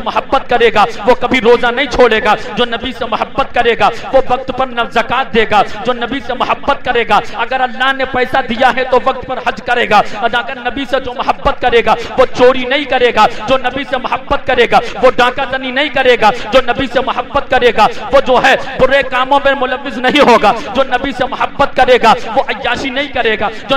मोहब्बत करेगा, वो कभी रोजा नहीं छोड़ेगा। जो नबी से मोहब्बत करेगा, वो वक्त पर जक़ात देगा। जो नबी से मोहब्बत करेगा, अगर अल्लाह ने पैसा दिया है तो वक्त पर हज करेगा। अगर नबी से जो मोहब्बत करेगा, वो चोरी नहीं करेगा। जो नबी से मोहब्बत करेगा, वो डाका नहीं करेगा। जो नबी से मोहब्बत करेगा वो जो है बुरे कामों में मुलविस नहीं होगा जो नबी से मोहब्बत करेगा वो अयाशी नहीं करेगा जो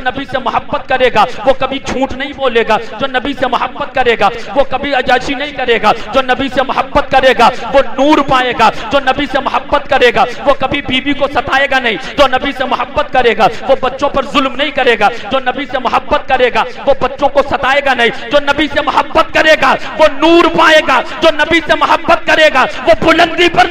नबी से मोहब्बत करेगा वो कभी झूठ नहीं बोलेगा जो नबी से मोहब्बत करेगा वो कभी अयाशी नहीं करेगा जो नबी से मोहब्बत करेगा वो नूर पाएगा जो नबी से मोहब्बत करेगा वो कभी बीबी को सताएगा नहीं जो नबी से मोहब्बत करेगा वो बच्चों पर जुल्म नहीं करेगा जो नबी से मोहब्बत करेगा वो बच्चों को सताएगा नहीं जो नबी से मोहब्बत करेगा वो नूर पाएगा जो नबी से मोहब्बत करेगा वो बुलंदी पर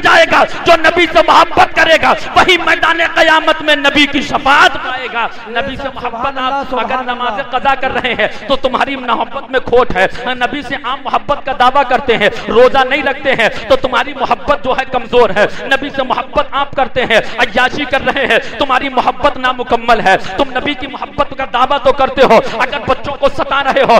जाएगा जो नबी से मोहब्बत करेगा वही मैदान कयामत में नबी की शफात पाएगा। नबी से मोहब्बत आप अगर नमाज़ कदा कर रहे हैं तो तुम्हारी मोहब्बत में खोट है। नबी से आम मोहब्बत का दावा करते हैं रोजा नहीं रखते हैं तो तुम्हारी मोहब्बत जो है कमज़ोर है। नबी से मोहब्बत आप करते हैं अयाशी कर रहे हैं तुम्हारी मोहब्बत नामुकम्मल है। तुम नबी की मोहब्बत का दावा तो करते हो अगर बच्चों को सता रहे हो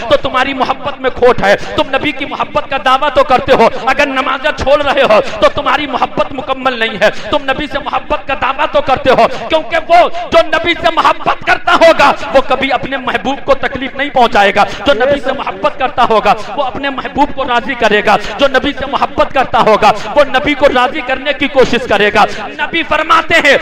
तो तुम्हारी मोहब्बत में खोट है। तुम नबी की मोहब्बत का दावा तो करते हो अगर नमाजा छोड़ रहे हो तो तुम्हारी मोहब्बत मुकम्मल नहीं है। तुम नबी से मोहब्बत का दावा तो करते हो, क्योंकि वो जो नबी से मोहब्बत करता होगा, वो कभी अपने महबूब को तकलीफ़ नहीं पहुंचाएगा। जो नबी से मोहब्बत करता होगा, वो अपने महबूब को राज़ी करेगा। जो नबी से मोहब्बत करता होगा, वो नबी को राज़ी करने की कोशिश करेगा। नबी फरमाते हैं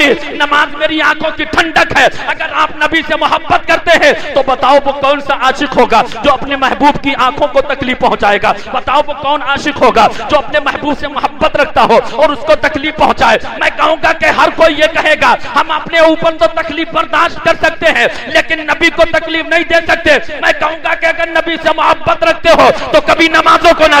नमाज़ मेरी आँखों की ठंडक है। अगर आप नबी से मोहब्बत करते हैं तो बताओ वो कौन सा आशिक होगा, जो अपने महबूब की आँखों को तकलीफ़ पहुंचाएगा। बताओ वो कौन आशिक होगा जो अपने महबूब से मोहब्बत रखता हो और उसको तकलीफ़ पहुँचाए? मैं कहूँगा कि हर कोई ये कहेगा, हम अपने ऊपर तो तकलीफ़ बर्दाश्त कर सकते हैं, लेकिन नबी को तकलीफ़ नहीं दे सकते। मैं कहूँगा कि अगर नबी से मोहब्बत रखते हो तो कभी नमाजों को ना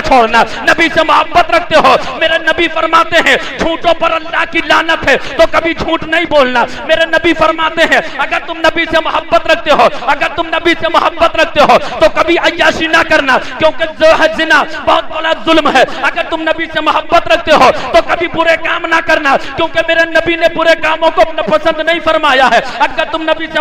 छोड़ना। नबी से मोहब्बत रखते हो, मेरे नबी फरमाते हैं, झूठों पर अल्लाह की लानत है तो कभी झूठ नहीं बोलना। मेरे नबी फरमाते हैं, अगर तुम नबी से मोहब्बत रखते हो, अगर तुम नबी से मोहब्बत रखते हो तो कभी अयाशी ना करना, क्योंकि जो है जिना बहुत बड़ा जुल्म है। अगर तुम नबी से मोहब्बत रखते हो तो कभी बुरे काम ना करना, क्योंकि मेरे नबी ने बुरे कामों को पसंद नहीं फरमाया है। अगर तुम नबी से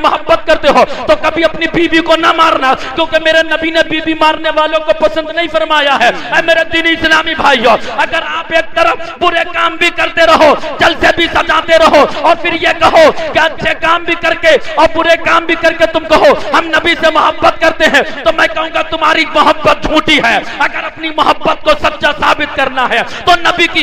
मोहब्बत करते हो तो कभी अपनी बीवी को ना मारना, क्योंकि मेरे नबी ने बीवी मारने वालों को पसंद नहीं फरमाया है। मेरे दिन इस्लामी भाइयों, अगर आप एक तरफ़ बुरे काम भी करते रहो जल से भी सजाते रहो, और फिर ये कहो कि अच्छे काम भी करके और बुरे काम भी करके तुम कहो, हम नबी से मोहब्बत करते हैं तो मैं कहूँगा, तुम्हारी मोहब्बत झूठी है। अगर अपनी मोहब्बत को सच्चा साबित करना है। तो नबी की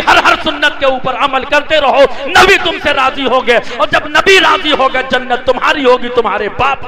हर हर सुन्नत के ऊपर अमल करते रहो। नबी तुमसे राज़ी हो गए और जब नबी राज़ी हो गए जन्नत तुम्हारी होगी, तुम्हारे बाप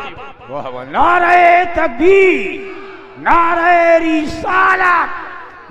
नारे तकबीर, नारे रिसालत,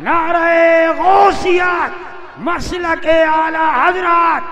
नारे गौसियत मसल के आला हजरात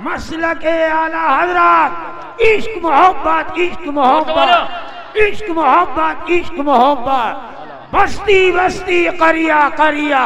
मसल के आला हजरात। इश्क मोहब्बत इश्क मोहब्बत इश्क मोहब्बत इश्क मोहब्बत। बस्ती बस्ती करिया करिया।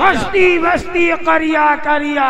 बस्ती बस्ती करिया करिया।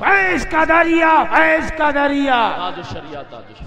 फैज का दरिया फैज का दरिया।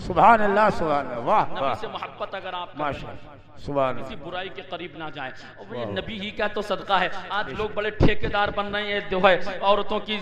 सुबह अल्लाह सुबह वाह वाह। मोहब्बत अगर आप माशा सुबह किसी बुराई के करीब ना जाए। और ये नबी ही का तो सदका है। आज लोग बड़े ठेकेदार बन रहे हैं जो है औरतों की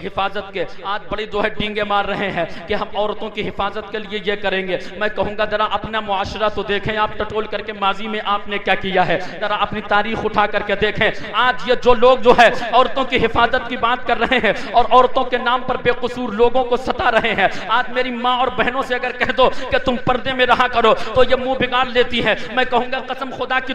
हिफाजत के। आज बड़ी जो है डींगे मार रहे हैं कि हम औरतों की हिफाजत के लिए ये करेंगे। मैं कहूँगा जरा अपना मुआशरा तो देखें। आप टटोल करके माजी में आपने क्या किया है? जरा अपनी तारीख उठा करके देखें। आज ये जो लोग जो है औरतों की हिफाजत की बात कर रहे हैं और औरतों के नाम पर बेकसूर लोगों को सता रहे हैं। आज मेरी माँ और बहनों से अगर कह दो कि तुम पर्दे में रहा करो तो ये मुँह बिगाड़ लेती है। मैं कहूँगा, कसम खुदा की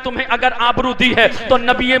तुम्हें अगर आबरू दी है तो नबी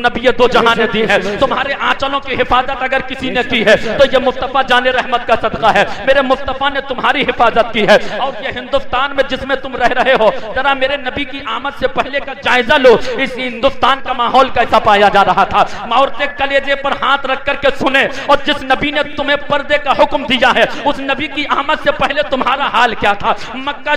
नबी दो जहाँ ने दी है। तुम्हारे आंचलों की हिफाजत अगर किसी ने की है तो ये मुस्तफ़ा जाने रहमत का सदका है। मेरे मुस्तफ़ा ने तुम्हारी हिफाजत की है। और ये हिंदुस्तान में जिसमें तुम रह रहे हो, जरा मेरे नबी की आमद से पहले का जायजा लो। इस हिंदुस्तान का माहौल कैसा पाया जा रहा था? औरतें कलेजे पर हाथ रख करके सुने, और जिस नबी ने तुम्हें पर्दे का हुक्म दिया है, उस नबी की आमद से पहले तुम्हारा हाल क्या था? मक्का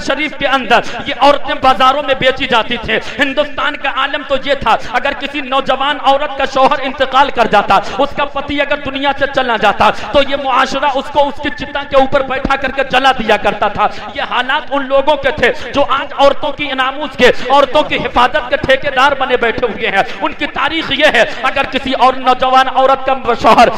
शरीफ के अंदर ये औरतें बाजारों में बेची जाती थी। हिंदुस्तान का आलम तो ये था, अगर किसी नौजवान औरत का शोहर इंतकाल कर जाता, उसका पति अगर दुनिया से चला जाता तो ये मुआशरा उसको उसकी चिता के ऊपर बैठा करके जला दिया करता था। ये हालात उन लोगों के थे जो आज औरतों की इनामूस के, औरतों की हिफाजत के ठेकेदार बने बैठे हुए हैं। उनकी तारीख ये है, अगर किसी और नौजवान औरत का शोहर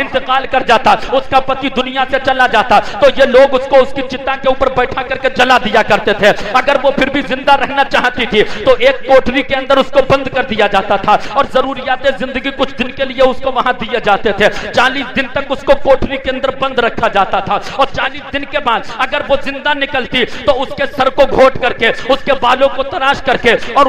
इंतकाल कर जाता, उसका पति दुनिया से चला जाता तो ये लोग उसको उसकी चिता के ऊपर बैठा करके जला दिया करते थे। अगर वो फिर भी ज़िंदा रहना चाहती थी तो एक कोठरी के अंदर उसको बंद कर दिया जाता था और जरूरियात ज़िंदगी कुछ दिन के लिए उसको वहाँ दिए जाते थे। चालीस दिन तक उसको कोठरी के अंदर बंद रखा जाता था और चालीस दिन के बाद अगर वो ज़िंदा निकलती तो उसके सर को घोट करके, उसके बालों को तराश करके और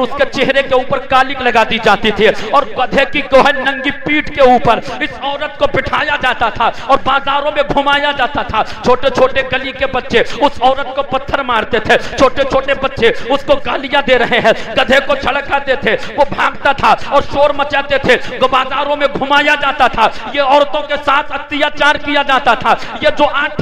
उसके चेहरे के ऊपर कालिक लगा दी जाती थी और गधे की कोहन नंगी पीठ के ऊपर इस औरत को बिठाया जाता था और बाजारों में घुमाया जाता था। छोटे छोटे गली के बच्चे उस औरत को पत्थर मारते थे। छोटे छोटे बच्चे उसको गालियाँ दे रहे हैं। गधे को छड़काते थे वो भागता था और शोर मचाते थे। वो बाजारों में घुमाया जाता था। ये औरतों के साथ अत्याचार किया जाता था। ये जो आठ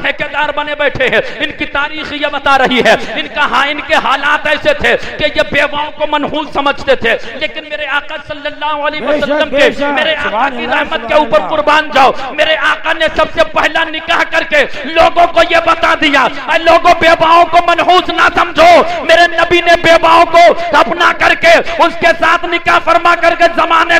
ठेकेदार बने बैठे हैं इनकी तारीख ये बता रही है। इनका हाँ इनके हालात ऐसे थे कि ये बेवाओं को मनहूस समझते थे। लेकिन मेरे आका सल्लल्लाहु अलैहि वसल्लम के मेरे आका की रहमत के ऊपर कुर्बान जाओ। मेरे आका ने सबसे पहला निकाह करके लोगों को ये बता दिया लोगों बेवाओं को मनहूस ना समझो। मेरे नबी ने बेवाओं को अपना करके उसके साथ निकाह फरमा करके जमाने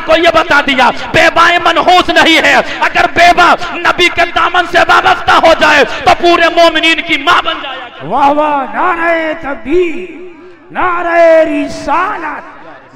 को ये बता दिया, बेबाएँ मनहूस नहीं है। अगर बेबा नबी के दामन से वाबस्ता हो जाए तो पूरे मोमिन की माँ बन जाए वाह वाह, नारे तबी नारे रिसालत,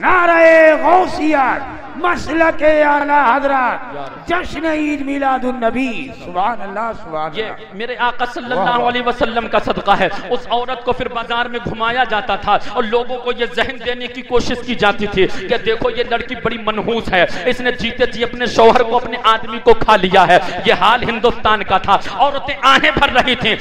नारे गौसियत मसल के आला हज़रत जश्न ईद मिलादुन नबी सुभान अल्लाह सुभान ये मेरे आका सल्लल्लाहु अलैहि वसल्लम का सदका है। उस औरत को फिर बाज़ार में घुमाया जाता था और लोगों को ये जहन देने की कोशिश की जाती थी कि देखो ये लड़की बड़ी मनहूस है। इसने जीते जी अपने शौहर को अपने आदमी को खा लिया है। ये हाल हिंदुस्तान का था। औरतें आहें भर रही थी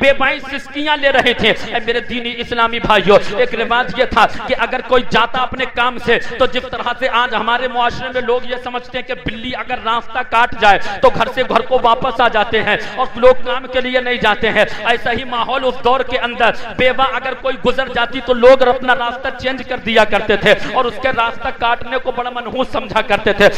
बेबाई सिस्कियाँ ले रहे थे। मेरे दीनी इस्लामी भाइयों एक रिवाज ये था कि अगर कोई जाता अपने काम से तो जिस तरह से आज हमारे मुआशरे में लोग ये समझते हैं कि बिल्ली अगर रास्ता काट जाए तो घर से घर को वापस आ जाते हैं और लोग काम के लिए नहीं जाते हैं। ऐसा ही माहौल उस दौर के अंदर, बेवा अगर कोई गुजर जाती तो लोग अपना रास्ता चेंज कर दिया करते थे और उसके रास्ता काटने को बड़ा मनहूस समझा करते थे,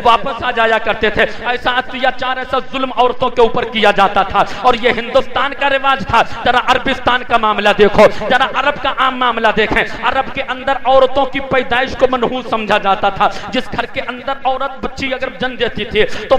वापस आ जाया करते थे। ऐसा अत्याचार, ऐसा जुल्म औरतों के ऊपर किया जाता था और ये हिंदुस्तान का रिवाज था। जरा अरबिस्तान का मामला देखो, जरा अरब का आम मामला देखें। अरब के अंदर औरतों की पैदाइश को मनहूस समझा जाता था, जिस घर के अंदर औरत बच्ची अगर जन्म देती थी तो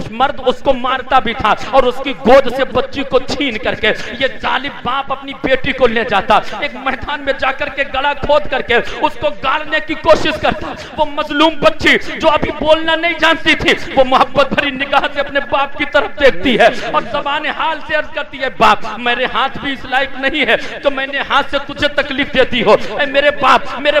मर्द उसको मारता भी था और उसकी गोद से बच्ची को छीन करके ये जालिम बाप अपनी बेटी को ले जाता। एक मैदान में जाकर के गला खोद करके उसको गाड़ने की कोशिश करता। वो मजलूम बच्ची जो अभी बोलना नहीं जानती थी, वो मोहब्बत भरी निगाह से अपने बाप की तरफ़ देखती है और जबान हाल से अर्ज़ करती है, बाप, मेरे हाथ भी इस लायक नहीं है तो मैंने हाथ से तुझे तकलीफ़ देती हो। मेरे बाप, मेरे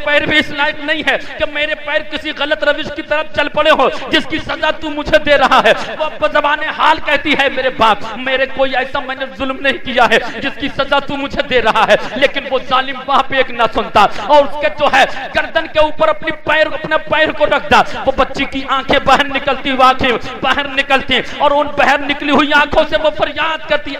पैर भी इस लायक नहीं है कि मेरे पैर किसी गलत रविश की तरफ़ चल पड़े हो जिसकी सजा तू मुझे दे रहा है वो जबान हाल कहती है मेरे बाप। मेरे कोई ऐसा मैंने जुल्म नहीं किया है जिसकी सजा तू मुझे दे रहा है लेकिन वो जालिम बाप एक ना सुनता और उसके जो है गर्दन के ऊपर अपनी पैर अपने पैर को रखता वो बच्ची की आँखें बाहर निकलती हुई आँखें बाहर निकलती और उन बाहर निकली हुई आँखों से वो फरियाद करती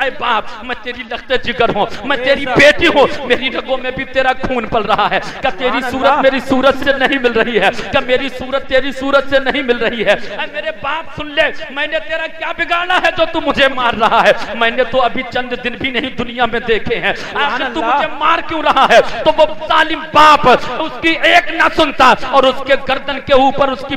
है बाप मैं तेरी लखते जिगर हूँ मैं तेरी बेटी हूँ मेरी रगों में भी तेरा खून पल रहा है क्या तेरी सूरत मेरी सूरत से नहीं मिल रही है क्या मेरी सूरत तेरी सूरत से नहीं मिल रही है। मेरे बाप सुन ले मैंने तेरा क्या बिगाड़ा है जो तू मुझे मार रहा है? मैंने तो अभी चंद दिन भी नहीं दुनिया में देखे हैं। आखिर तू मुझे मार क्यों रहा है? तो वो जालिम बाप उसकी एक ना सुनता और उसके गर्दन के ऊपर उसकी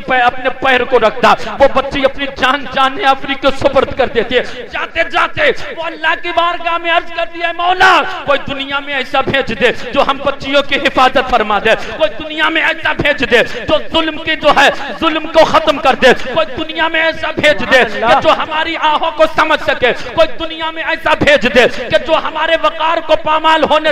पै, अपने पैर को रखता। वो बच्ची अपनी जान जाने अफरी को सुपर्द कर देते जाते जाते वो अल्लाह की बारगाह में अर्ज़ कर दिया मौला कोई दुनिया में ऐसा भेज दे जो हम बच्चियों की हिफाजत फरमा दे। कोई दुनिया में ऐसा भेज दे जो जुल्म की जो है जुल्म को खत्म कर दे। कोई दुनिया में ऐसा भेज दे कि जो हमारी आहों को समझ सके। कोई दुनिया में ऐसा भेज दे कि जो हमारे वकार को पामाल होने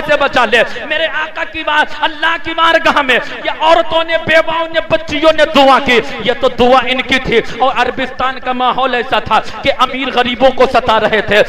से बचा ले। मेरे आका की बात अल्लाह की बारगाह में ये औरतों ने बेवाओं ने बच्चियों ने दुआ की। ये तो दुआ इनकी थी। और अरबिस्तान का माहौल ऐसा था कि अमीर गरीबों को सता रहे थे।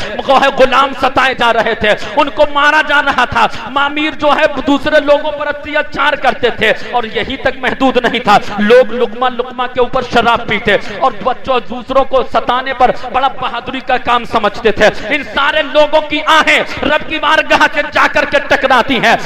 गुलाम सताए जा रहे थे। उनको मारा जा रहा था। मामीर जो है दूसरे लोगों पर अत्याचार करते थे। और यही तक महदूद नहीं था। लोग लुकमा लुकमा के ऊपर शराब पीते और बच्चों दूसरों को सताने पर बड़ा बहादुरी का काम समझते थे। इन सारे लोगों की आहें रब की बारगाह से जाकर के टकराती हैं।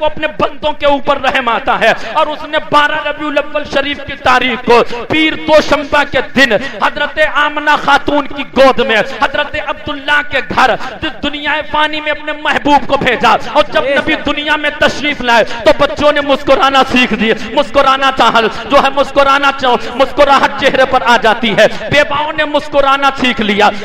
को अपने बंदों के ऊपर रहम आता है। और उसने बारह रबी अव्वल शरीफ की तारीख को पीर दो शंबा के दिन हज़रत आमना खातून की गोद में हज़रत अब्दुल्ला के घर दुनिया पानी में अपने महबूब को भेजा। और जब नबी दुनिया में तशरीफ़ लाए तो बच्चों ने मुस्कुराना सीख दिए। मुस्कुराना चाह जो है मुस्कुराना मुस्कुराहट चेहरे पर आ जाती है। बेबाओं ने मुस्कुराना सीख लिया।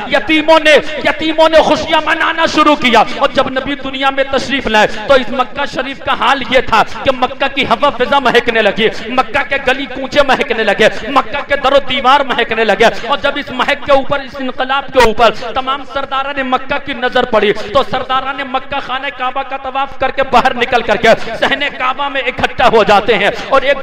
यतीमों ने यतीमों ने खुशियाँ मनाना शुरू किया। और जब नबी दुनिया में तशरीफ़ लाए तो इस मक्का शरीफ का हाल ये था कि मक्का की हवा फिजा महकने लगी, मक्का के गली कूचे महकने लगे, मक्का के दरो दीवार महकने लगे। और जब इस महक के ऊपर, इस इनकलाब के ऊपर तमाम सरदारा ने मक्का की नज़र पड़ी तो सरदारा ने मक्का खाने काबा का तवाफ करके बाहर निकल करके सहने काबा में इकट्ठा हो जाते हैं और एक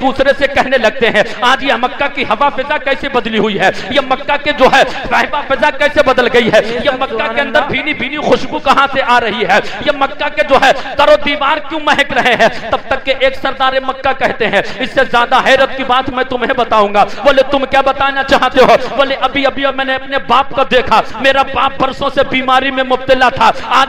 दूसरे से कहने लगते हैं, आज यह मक्का की हवा फिजा कैसे बदली हुई है? यह मक्का के जो है हवा फिजा कैसे बदल गई है? यह मक्का के अंदर भीनी भीनी खुशबू कहाँ से आ रही है? यह मक्का के जो है तरो दीवार क्यों महक रहे हैं, तब तक के एक सरदार मक्का कहते हैं, इससे ज़्यादा हैरत की बात मैं तुम्हें बताऊँगा। बोले, तुम क्या बताना चाहते हो? बोले, अभी अभी मैंने अपने बाप को देखा, मेरा बाप बरसों से बीमारी में मुब्तला था, आज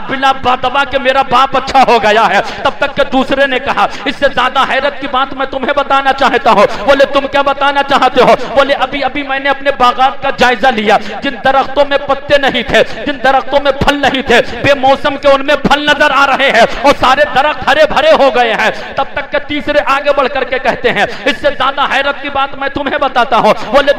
बिना दवा के मेरा बाप अच्छा हो गया है। तब तक के दूसरे ने कहा, इससे ज़्यादा हैरत की बात मैं तुम्हें बताना चाहता हूँ। बोले, तुम क्या बताना चाहते हो? बोले, अभी अभी मैंने अपने बागात का जायजा लिया, जिन दरख्तों में पत्ते नहीं थे, जिन दरख्तों में फल नहीं थे, बेमौसम के उनमें फल नज़र आ रहे हैं, और सारे दरख्त हरे भरे हो गए हैं। तब तक के तीसरे आगे बढ़ करके कहते हैं, इससे ज़्यादा हैरत की बात मैं तुम्हें बताता हूँ। बोले,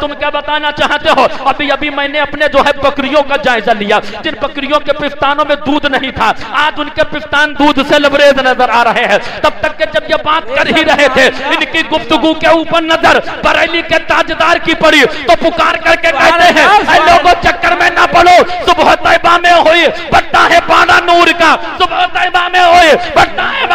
तुम क्या बताना चाहते हो? अभी अभी मैंने अपने जो है बकरियों का जायजा लिया, जिन बकरियों के पिस्तानों में दूध नहीं था, आज उनके पिस्तान दूध से लबरेज नज़र आ रहे हैं। तब तक के जब ये बात कर ही रहे थे, इनकी गुफ्तगु के ऊपर नज़र, बरेली के ताजदार की पड़ी तो पुकार करके कहते हैं लोगों, चक्कर में ना पड़ो। सुबह तैबा में हुई बढ़ता है बाड़ा नूर का। सुबह तैबा में हुई बढ़ता है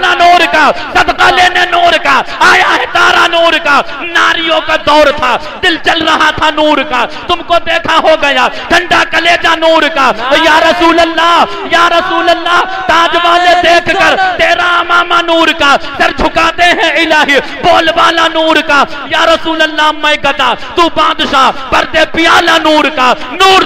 बाड़ा नूर का, सदका लेने नूर का, आया है तारा नूर का। नारियों का दौर था, दिल चल रहा था नूर का। तुमको देखा हो गया ठंडा कलेजा नूर का। या रसूल अल्लाह या रसूल अल्लाह ताज वाले देख कर तेरा मामा नूर का, सर झुकाते हैं इलाही बोल वाला नूर का। या रसूल अल्लाह मैं गदा, तू बादशाह पर दे पियाला नूर का। नूर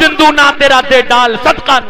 दिंदू ना तेरा दे डाल, सदका।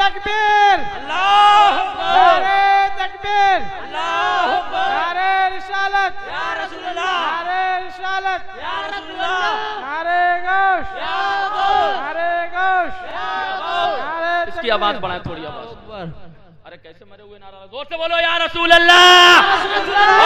तकबीर। अल्लाह नारे तकबीर। अल्लाह नारे रिसालत या रसूल अल्लाह नारे रिसालत या रसूल अल्लाह नारे गौश। या गौश नारे गौश। या गौश नारे इसकी आवाज़ बढ़ाए थोड़ी आवाज़। अरे कैसे मरे हुए नारा ज़ोर से बोलो या रसूल अल्लाह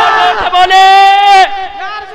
और ज़ोर से बोले!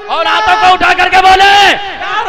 और हाथों को उठा करके बोले!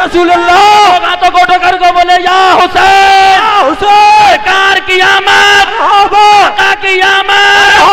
रसूल अल्लाह हाथों को उठा करके बोले या हुसैन! सरकार की आमद! आका की आमद!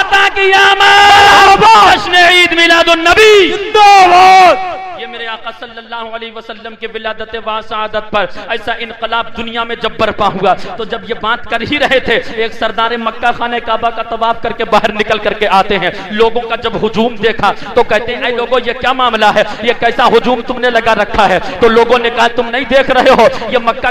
आका की आमद! जश्न ईद मिलादुन नबी! जिंदाबाद! ये मेरे आका सल्लल्लाहु अलैहि वसल्लम के विलादत वासादत पर ऐसा इनकलाब दुनिया में जब बरपा हुआ तो जब ये बात कर ही रहे थे, एक सरदार मक्का खाने काबा का तवाफ करके बाहर निकल करके आते हैं। लोगों का जब हुजूम देखा तो कहते हैं लोगों, ये क्या मामला है? ये कैसा हुजूम तुमने लगा रखा है? तो लोगों ने कहा, तुम नहीं देख रहे हो, ये मक्का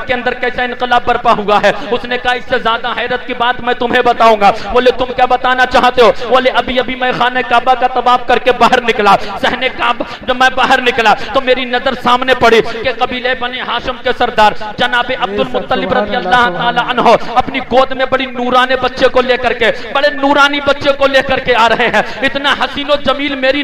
के अंदर कैसा इनकलाब बरपा हुआ है? उसने कहा, इससे ज़्यादा हैरत की बात मैं तुम्हें बताऊँगा। बोले, तुम क्या बताना चाहते हो? बोले अभी अभी मैं खाने काबा का तवाफ करके बाहर निकला। सहने जब मैं बाहर निकला तो मेरी नज़र सामने पड़ी कि कबीले बने हाशम के सरदार, जनाबे अब्दुल मुत्तलिब रज़ी अल्लाह अपनी गोद में बड़ी नूरानी बच्चे को लेकर के, बड़े नूरानी बच्चे को लेकर के आ रहे हैं। इतना हसीनो जमील मेरी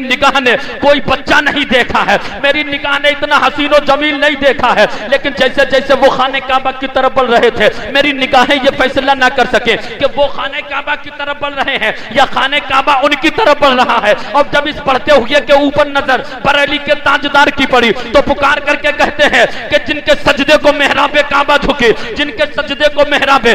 निगाह ने कोई बच्चा नहीं देखा है। मेरी निगाह ने इतना हसीनो जमील नहीं देखा है। लेकिन जैसे जैसे वो खाने काबा की तरफ़ बढ़ रहे थे, मेरी निगाहें ये फैसला ना कर सके कि वो खाने काबा की तरफ़ बढ़ रहे हैं या खाने काबा उनकी तरफ़ बढ़ रहा है। और जब इस बढ़ते हुए के ऊपर नज़र, बरेली के ताजदार की पड़ी तो पुकार करके कहते हैं कि जिनके सजदे को मेहराबे काबा झुकी, जिनके सजदे को मेहराबे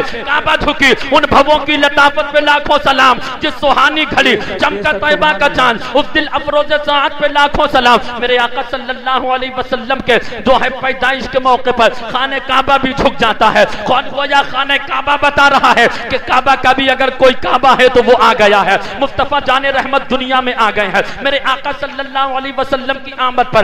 काबा झुकी, उन भवों की लताफत पे लाखों सलाम, जिस सुहानी घड़ी, चमका तैबा का चाँद, उस दिल अफरोज साहत पे लाखों सलाम, मेरे आका सल्लल्लाहु अलैहि वसल्लम के जो है पैदाइश के मौके पर खाने काबा भी झुक जाता है। कौन गोया खाने काबा बता रहा है कि काबा का भी अगर कोई काबा है तो वो आ गया है। मुस्तफ़ा जाने रहमत दुनिया में आ गए हैं। मेरे आका सल्लल्लाहु अलैहि वसल्लम की आमद पर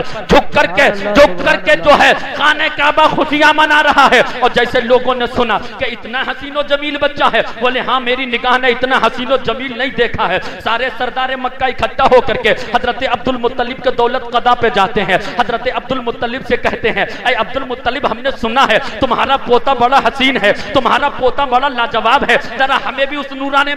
झुक करके झुक करके जो है, खाने काबा खुशियाँ मना रहा है। और जैसे लोगों ने सुना कि इतना हसीनो जमील बच्चा है, बोले हाँ मेरी निगाह ने इतना हसीनो जमील नहीं देखा है। सारे सरदार मक्का इकट्ठा होकर के हज़रत अब्दुल मुत्तलिब के दौलत कदा पे जाते हैं। हज़रत अब्दुल मुत्तलिब से कहते हैं अरे अब्दुल मुत्तलिब, हमने सुना है, तुम्हारा पोता बड़ा हसीन है, तुम्हारा पोता बड़ा लाजवाब है। जरा हमें भी उस नूरानी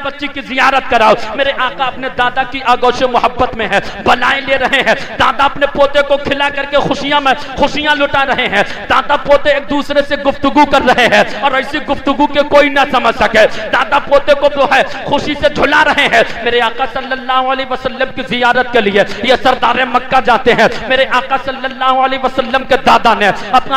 बच्ची की जियारत कराओ। मेरे आका अपने दादा की आगोश मोहब्बत में है, बलाएँ ले रहे हैं। दादा अपने पोते को खिला करके खुशियाँ में, खुशियाँ लुटा रहे हैं। दादा पोते एक दूसरे से गुफ्तगु कर रहे हैं और ऐसी गुफ्तगु के कोई ना समझ सके। दादा पोते को जो है, खुशी से झुला रहे हैं। मेरे आका सल्लल्लाहु अलैहि वसल्लम की जियारत के लिए ये सरदार मक्का जाते हैं। मेरे आका सल्लल्लाहु अलैहि वसल्लम के दादा ने, अपना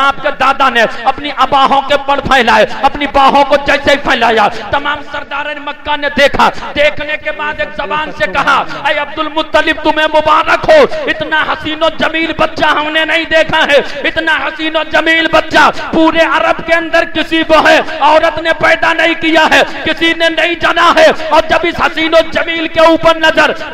आपके दादा ने अपनी अबाहों के पड़ फैलाए, अपनी बाहों को जैसे ही फैलाया। तमाम सरदार मक्का ने देखा। देखने के बाद एक जबान से कहा अब्दुल मुत्तलिब, तुम्हें मुबारक हो। इतना हसीनो जमील बच्चा हमने नहीं देखा है। इतना हसीनो जमील बच्चा पूरे अरब के अंदर किसी को है औरत ने पैदा नहीं किया है किसी ने नहीं जाना है। और जब इस हसीनो जमील के ऊपर नज़र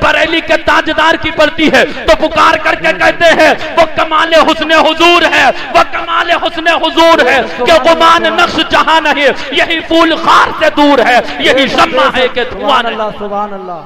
बरेली के ताजदार की पड़ती है तो पुकार करके कहते हैं वो कमाल हुस्न हुजूर है वो कमाल हुस्न हुजूर है कि गुमान नक्श जहाँ नहीं यही फूल खार से दूर है यही शम्मा है कि नहीं अल्लाह सुभान अल्लाह।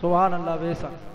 सुभान अल्लाह बेशक।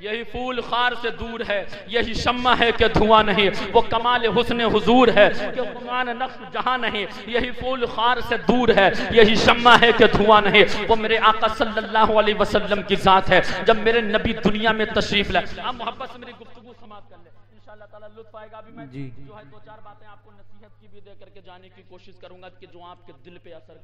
यही फूल खार से दूर है यही शम्मा है कि धुआँ नहीं वो कमाल हुस्न हुजूर है कि गुमान नक्श जहाँ नहीं यही फूल खार से दूर है यही शम्मा है कि धुआँ नहीं वो मेरे आका सल्लल्लाहु अलैहि वसल्लम की जात है जब मेरे नबी दुनिया में तशरीफ़ लाए। आप मोहब्बत से मेरी गुफ्तगू समाप्त कर ले। इंशाल्लाह लुत्फ आएगा अभी मैं जी। जो है दो चार बातें आपको नसीहत की भी दे करके जाने की कोशिश करूँगा कि जो आपके दिल पे असर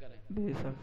करें। बेशक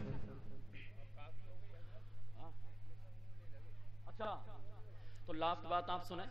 अच्छा तो लास्ट बात आप सुने।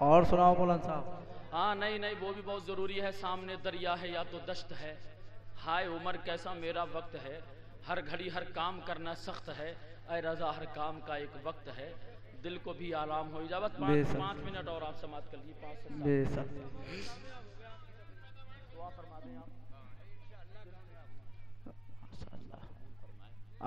और सुनाओ मौलान साहब। हाँ नहीं नहीं वो भी बहुत ज़रूरी है। सामने दरिया है या तो दश्त है। हाय उम्र कैसा मेरा वक्त है? हर घड़ी हर काम करना सख्त है। ऐ रजा हर काम का एक वक्त है। दिल को भी आराम हो जाए। बस पाँच पाँच मिनट और आप समाप्त कर लीजिए पाँच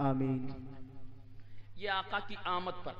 आमीन। ये आका की आमद पर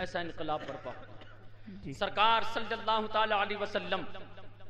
ऐसा इनकलाब बरपा। होगा सरकार सल्लल्लाहु अलैहि वसल्लम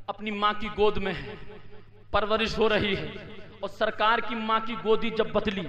अपनी माँ की गोद में है परवरिश हो रही है और सरकार की माँ की गोदी जब बदली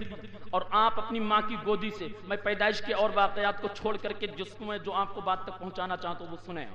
और आप अपनी माँ की गोदी से मैं पैदाइश के और वाकयात को छोड़ करके जिसको मैं जो आपको बात तक पहुंचाना चाहता हूँ वो सुने।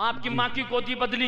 आपकी माँ की गोदी बदली।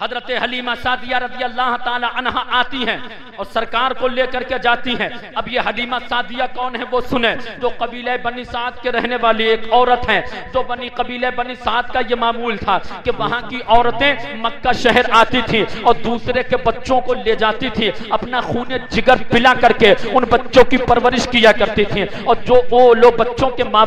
हज़रत हलीमा सादिया रज़ी अल्लाह अनहा आती हैं और सरकार को लेकर के जाती हैं। अब ये हलीमा सादिया कौन है वो सुने। जो कबीले बनी साद के रहने वाली एक औरत है। जो बनी कबीले बनी साद का ये मामूल था कि वहाँ की औरतें मक्का शहर आती थी और दूसरे के बच्चों को ले जाती थी। अपना खून जिगर पिला करके उन बच्चों की परवरिश किया करती थी। और जो वो लोग बच्चों के माँ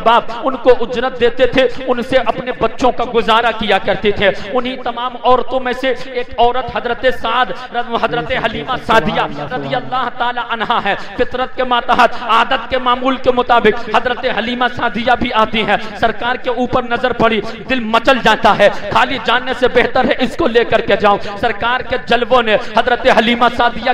बाप उनको उजरत देते थे, उनसे अपने बच्चों का गुजारा किया करती थे। उन्हीं तमाम औरतों में से एक औरत हज़रत साद, हज़रत हलीमा सादिया रज़ी अल्लाह ताला है। फितरत के मातहत, आदत के मामूल के मुताबिक हज़रत हलीमा सादिया भी आती है। सरकार के ऊपर नज़र पड़ी, दिल मचल जाता है। खाली जानने से बेहतर है इसको लेकर के जाऊँ। सरकार के जलवों ने हज़रत हलीमा सादिया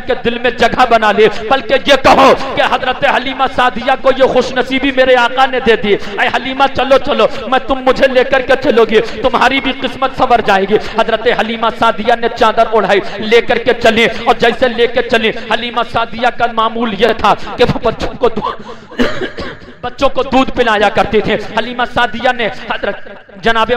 के दिल में जगह बना ली। बल्कि ये कहो कि हज़रत हलीमा सादिया को ये खुशनसीबी मेरे आका ने दे दी। अरे हलीमा, चलो चलो, मैं तुम मुझे लेकर के चलोगी। तुम्हारी भी किस्मत सवर जाएगी। हज़रत हलीमा सादिया ने चादर ओढ़ाई, लेकर के चले और जैसे लेकर चले, हलीमा सादिया का मामूल यह था कि वो बच्चों को बच्चों को दूध पिलाया करते थे। हलीमा सादिया ने हज़रत जनाबे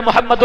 मोहम्मद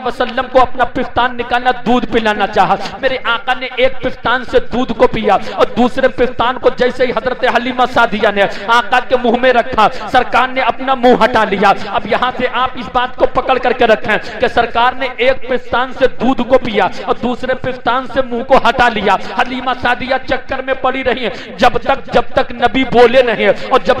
वसल्लम को अपना पिफ्तान निकालना, दूध पिलाना चाहा। मेरे आका ने एक पिफ्तान से दूध को पिया और दूसरे पिफ्तान को जैसे ही हज़रत हलीमा सादिया ने आका के मुँह में रखा, सरकार ने अपना मुँह हटा लिया। अब यहाँ से आप इस बात को पकड़ करके रखें कि सरकार ने एक पिफ्तान से दूध को पिया और दूसरे पिफ्तान से मुँह को हटा लिया। हलीमा सादिया चक्कर में पड़ी रही है। जब तक जब तक नबी बोले नहीं और जब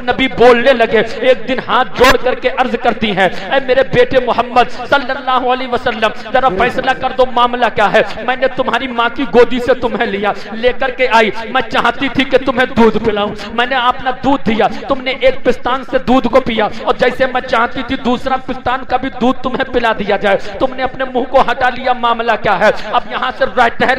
नबी बोलने लगे, एक दिन हाथ जोड़ करके अर्ज़ करती हैं ऐ मेरे बेटे मोहम्मद सल्लल्लाहु अलैहि वसल्लम, जरा फैसला कर दो, मामला क्या है? मैंने तुम्हारी माँ की गोदी से तुम्हें लिया, लेकर के आई। मैं चाहती थी कि तुम्हें दूध पिलाऊं। मैंने अपना दूध दिया, तुमने एक पिस्तान से दूध को पिया, और जैसे मैं चाहती थी दूसरा पिस्तान का भी दूध तुम्हें पिला दिया जाए, तुमने अपने मुँह को हटा लिया, मामला क्या है? अब यहाँ से ठहर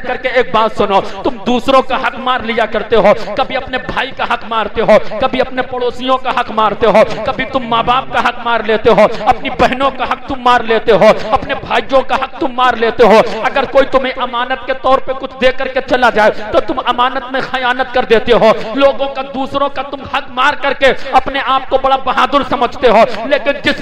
करके एक बात सुनो, तुम दूसरों का हक मार लिया करते हो, कभी अपने भाई का हक मारते हो, कभी अपने पड़ोसियों का हक मारते हो, कभी तुम माँ बाप का हक मार लेते हो अपनी बहनों का हक तुम मार लेते हो, अपने भाइयों का हक तुम मार लेते हो। अगर कोई तुम्हें अमानत के तौर पे कुछ दे करके चला जाए तो तुम अमानत में खयानत कर देते हो। लोगों का, दूसरों का तुम हक मार करके अपने आप को बड़ा बहादुर समझते हो। लेकिन जिस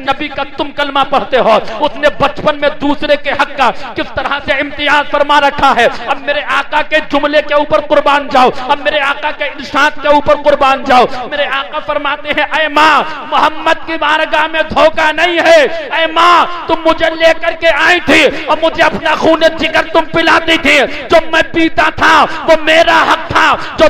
नबी का तुम कलमा पढ़ते हो, उसने बचपन में दूसरे के हक का किस तरह से इम्तियाज़ फरमा रखा है? अब मेरे आका के जुमले के ऊपर कुर्बान जाओ। अब मेरे आका के इर्शाद के ऊपर कुर्बान जाओ। मेरे आका फरमाते हैं अय माँ, मोहम्मद की बारगाह में धोखा नहीं है। अय माँ तुम मुझे लेकर के आई थी और मुझे अपना खून जिगर तुम पिलाती थी। जो मैं पीता था वो मेरा हक था जो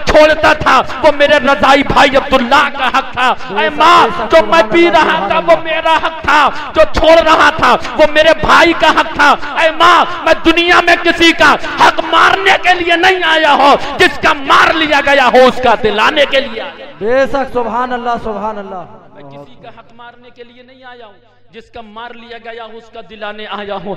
छोड़ता था वो मेरे रजाई भाई अब्दुल्ला का हक था। अय माँ जो मैं पी रहा था वो मेरा हक था। जो छोड़ रहा था वो मेरे भाई का हक था। अय माँ मैं दुनिया में किसी का हक मारने के लिए नहीं आया हो जिसका मार लिया गया हो उसका दिलाने के लिए। बेशक सुबहान अल्लाह सुबहान अल्लाह। मैं किसी का हक मारने के लिए नहीं आया हूँ। जिसका मार लिया गया उसका दिलाने आया हूँ।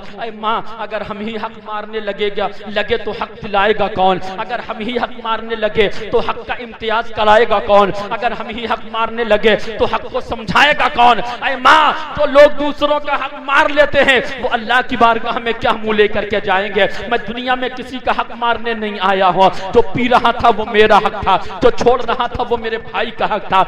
अरे माँ, अगर हम ही हक मारने लगेगा लगे तो हक दिलाएगा कौन? अगर हम ही हक मारने लगे तो हक का इम्तियाज़ कराएगा कौन? अगर हम ही हक मारने लगे तो हक को समझाएगा कौन? अरे माँ, जो लोग दूसरों का हक मार लेते हैं, वो अल्लाह की बारगाह में क्या मुँह लेकर के जाएँगे? मैं दुनिया में किसी का हक मारने नहीं आया हूँ। जो पी रहा था, वो मेरा हक था। जो छोड़ रहा था, वो मेरे भाई का हक था।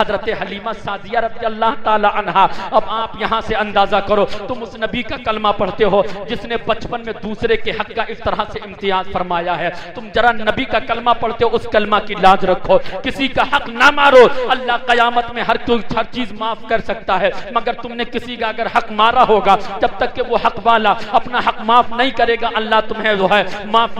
हज़रत हलीमा सादिया रबी अल्लाह ताला अब आप यहाँ से अंदाज़ा करो, तुम उस नबी का कलमा पढ़ते हो, जिसने बचपन में दूसरे के हक का इस तरह से इम्तियाज़ फरमाया है। तुम जरा नबी का कलमा पढ़ते हो, उस कलमा की लाज रखो। किसी का हक ना मारो, अल्लाह कयामत में हर हर चीज़ माफ़ कर सकता है। मगर तुमने किसी का अगर हक मारा होगा, जब तक कि वो हक वाला अपना हक माफ़ नहीं करेगा, अल्लाह तुम्हें जो है माफ़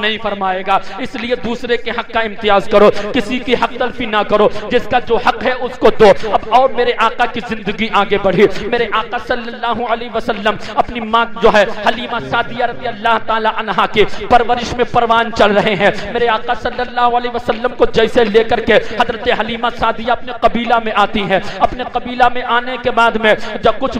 नहीं फरमाएगा। इसलिए दूसरे के हक का इम्तियाज़ करो, किसी की हक तलफी ना करो, जिसका जो हक है उसको दो। अब और मेरे आका की ज़िंदगी आगे बढ़ी, मेरे आका सल्लल्लाहु अलैहि वसल्लम, अपनी माँ जो है, हलीमा सादिया रज़ी अल्लाह ताला के परवरिश में परवान चल रहे हैं। मेरे आका सल्लल्लाहु अलैहि वसल्लम को जैसे लेकर के हज़रत हलीमा सादिया अपने कबीला में आती है। अपने कबीला में आने के बाद में, जब कुछ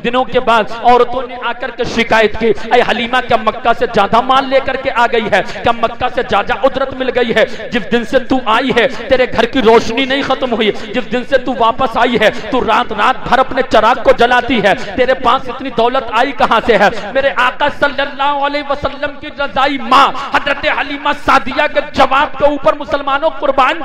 दिनों के बाद औरतों ने आकर के शिकायत की, अरे हलीमा, क्या मक्का से ज़्यादा माल लेकर के आ गई है? क्या मक्का से ज़्यादा उजरत मिल गई है? जिस दिन से तू आई है, तेरे घर की रोशनी नहीं खत्म हुई। जिस दिन से तू वापस आई है, तू रात रात भर अपने चराग को जलाती है। तेरे पास इतनी दौलत आई कहाँ से है? मेरे आका सल्लल्लाहु अलैहि वसल्लम की रजाई माँ, हज़रत हलीमा सादिया के जवाब के ऊपर मुसलमानों कुर्बान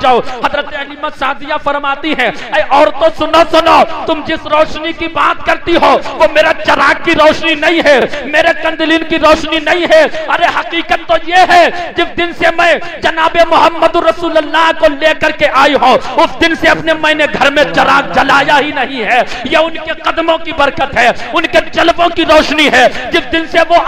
जाओ। हज़रत हलीमा सादिया फरमाती है औरतों, सुनो सुनो, तुम जिस रोशनी की बात करती हो, वो मेरा चराग की रोशनी नहीं है, मेरे कंदलीन की रोशनी नहीं है। अरे हकीकत तो ये है, जिस दिन से मैं जनाब मोहम्मद रसूलुल्लाह को लेकर के आई हो, उस दिन से अपने मैंने घर में चराग जलाया ही नहीं है। यह उनके कदमों की बरकत है। उनके जलबों की रोशनी है। जिस दिन से वो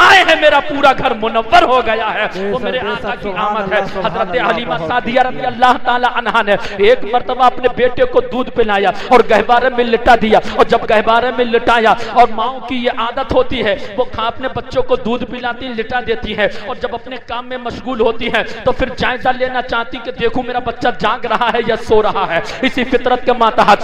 आए हैं मेरा पूरा घर मुनव्वर हो गया है। वो मेरे आका की आमद है। हज़रत हलीमा सादिया रज़ी अल्लाह ताला अनहा ने एक मर्तबा अपने बेटे को दूध पिलाया और गहबारे में लिटा दिया। और जब गहबारे में लिटाया और माओ की ये आदत होती है वो खा अपने बच्चों को दूध पिलाती लिटा देती है। और जब अपने काम में मशगूल होती है तो फिर जायजा लेना चाहती कि देखो मेरा बच्चा जाग रहा है या सो रहा है। इसी फितरत के मातहत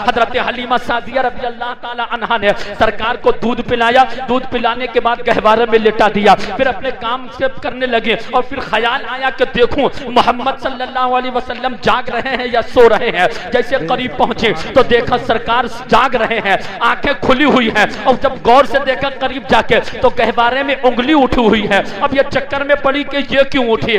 हज़रत हलीमा सादिया रबी अल्लाह ताला अनहा ने सरकार को दूध पिलाया। दूध पिलाने के बाद गहबारे में लिटा दिया। फिर अपने काम से करने लगे और फिर ख्याल आया कि देखूँ, मोहम्मद सल्लल्लाहु अलैहि वसल्लम जाग रहे हैं या सो रहे हैं। जैसे करीब पहुँचे तो देखा सरकार जाग रहे हैं। आँखें खुली हुई हैं और जब गौर से देखा करीब जाके तो गहबारे में उंगली उठी हुई है। अब ये चक्कर में पड़ी कि ये क्यों उठी?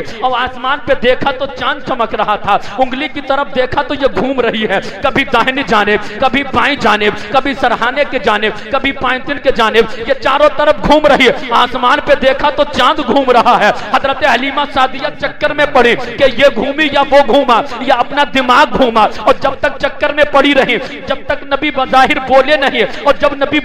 और आसमान पे देखा तो चाँद चमक रहा था। उंगली की तरफ़ देखा तो ये घूम रही है। कभी दाहिनी जाने कभी बाएँ जानेब, कभी सरहाने के जाने कभी पैंतीन के जानेब, ये चारों तरफ़ घूम रही है। आसमान पे देखा तो चाँद घूम रहा है। हज़रत हलीमा सादिया चक्कर में पड़ी कि ये घूमी या वो घूमा, या अपना दिमाग घूमा। और जब तक चक्कर में पड़ी रही, जब तक नबी बजाहिर बोले नहीं, और जब नबी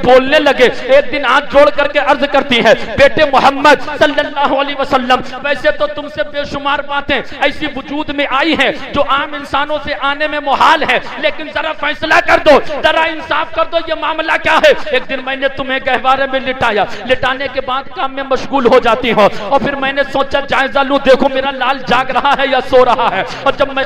बोलने लगे, एक दिन हाथ जोड़ करके अर्ज़ करती है, बेटे मोहम्मद सल्लल्लाहु अलैहि वसल्लम, वैसे तो तुमसे बेशुमार बातें ऐसी वजूद में आई हैं, जो आम इंसानों से आने में मुहाल है। लेकिन जरा फैसला कर दो, जरा इंसाफ कर दो, ये मामला क्या है? एक दिन मैंने मैंने तुम्हें गहवारे में लिटाया। लिटाने के बाद काम में मशगूल हो जाती हो। और फिर मैंने सोचा, जायजा लू, देखो मेरा लाल जाग रहा है या सो रहा है। और जब मैं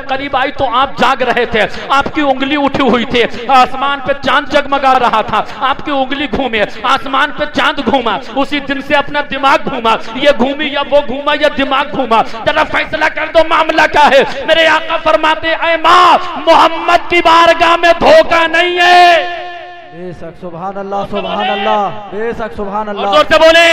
करीब आई तो आप जाग रहे थे। आपकी उंगली उठी हुई थी। आसमान पे चाँद जगमगा रहा था। आपकी उंगली घूमे। आसमान पे चाँद घूमा। उसी दिन से अपना दिमाग घूमा। ये घूमी या वो घूमा या दिमाग घूमा। जरा फैसला कर दो, मामला क्या है? मेरे आका फरमाते माँ, मोहम्मद की बारगाह में धोखा नहीं है। बेशक सुभान अल्लाह सुभान अल्लाह बेशक सुभान अल्लाह ज़ोर से बोले।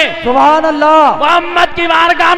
सुभान अल्लाह मोहम्मद की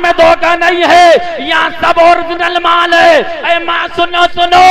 में धोखा नहीं है यहाँ सब ओरिजिनल माल है। ऐ माँ सुनो सुनो।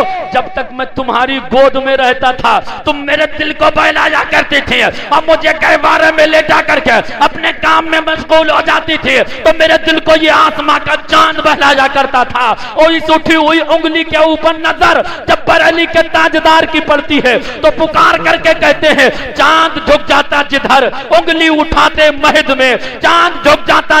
जब तक मैं तुम्हारी गोद में रहता था तुम मेरे दिल को बहलाया करती थी अब मुझे गहवारे में ले जा करके अपने काम में मशगूल हो जाती थी तो मेरे दिल को ये आसमां का चाँद बहलाया करता था। और इस उठी हुई उंगली के ऊपर नज़र जब बरेली के ताजदार की पड़ती है तो पुकार करके कहते हैं चाँद झुक जाता जिधर, उंगली उठाते महद में। चाँद झुक जाता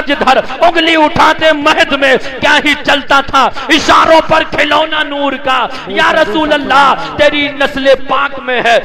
जिधर, उंगली उठाते महद में। क्या ही चलता था इशारों पर खिलौना नूर का। या रसूल अल्लाह तेरी नस्ल पाक में है।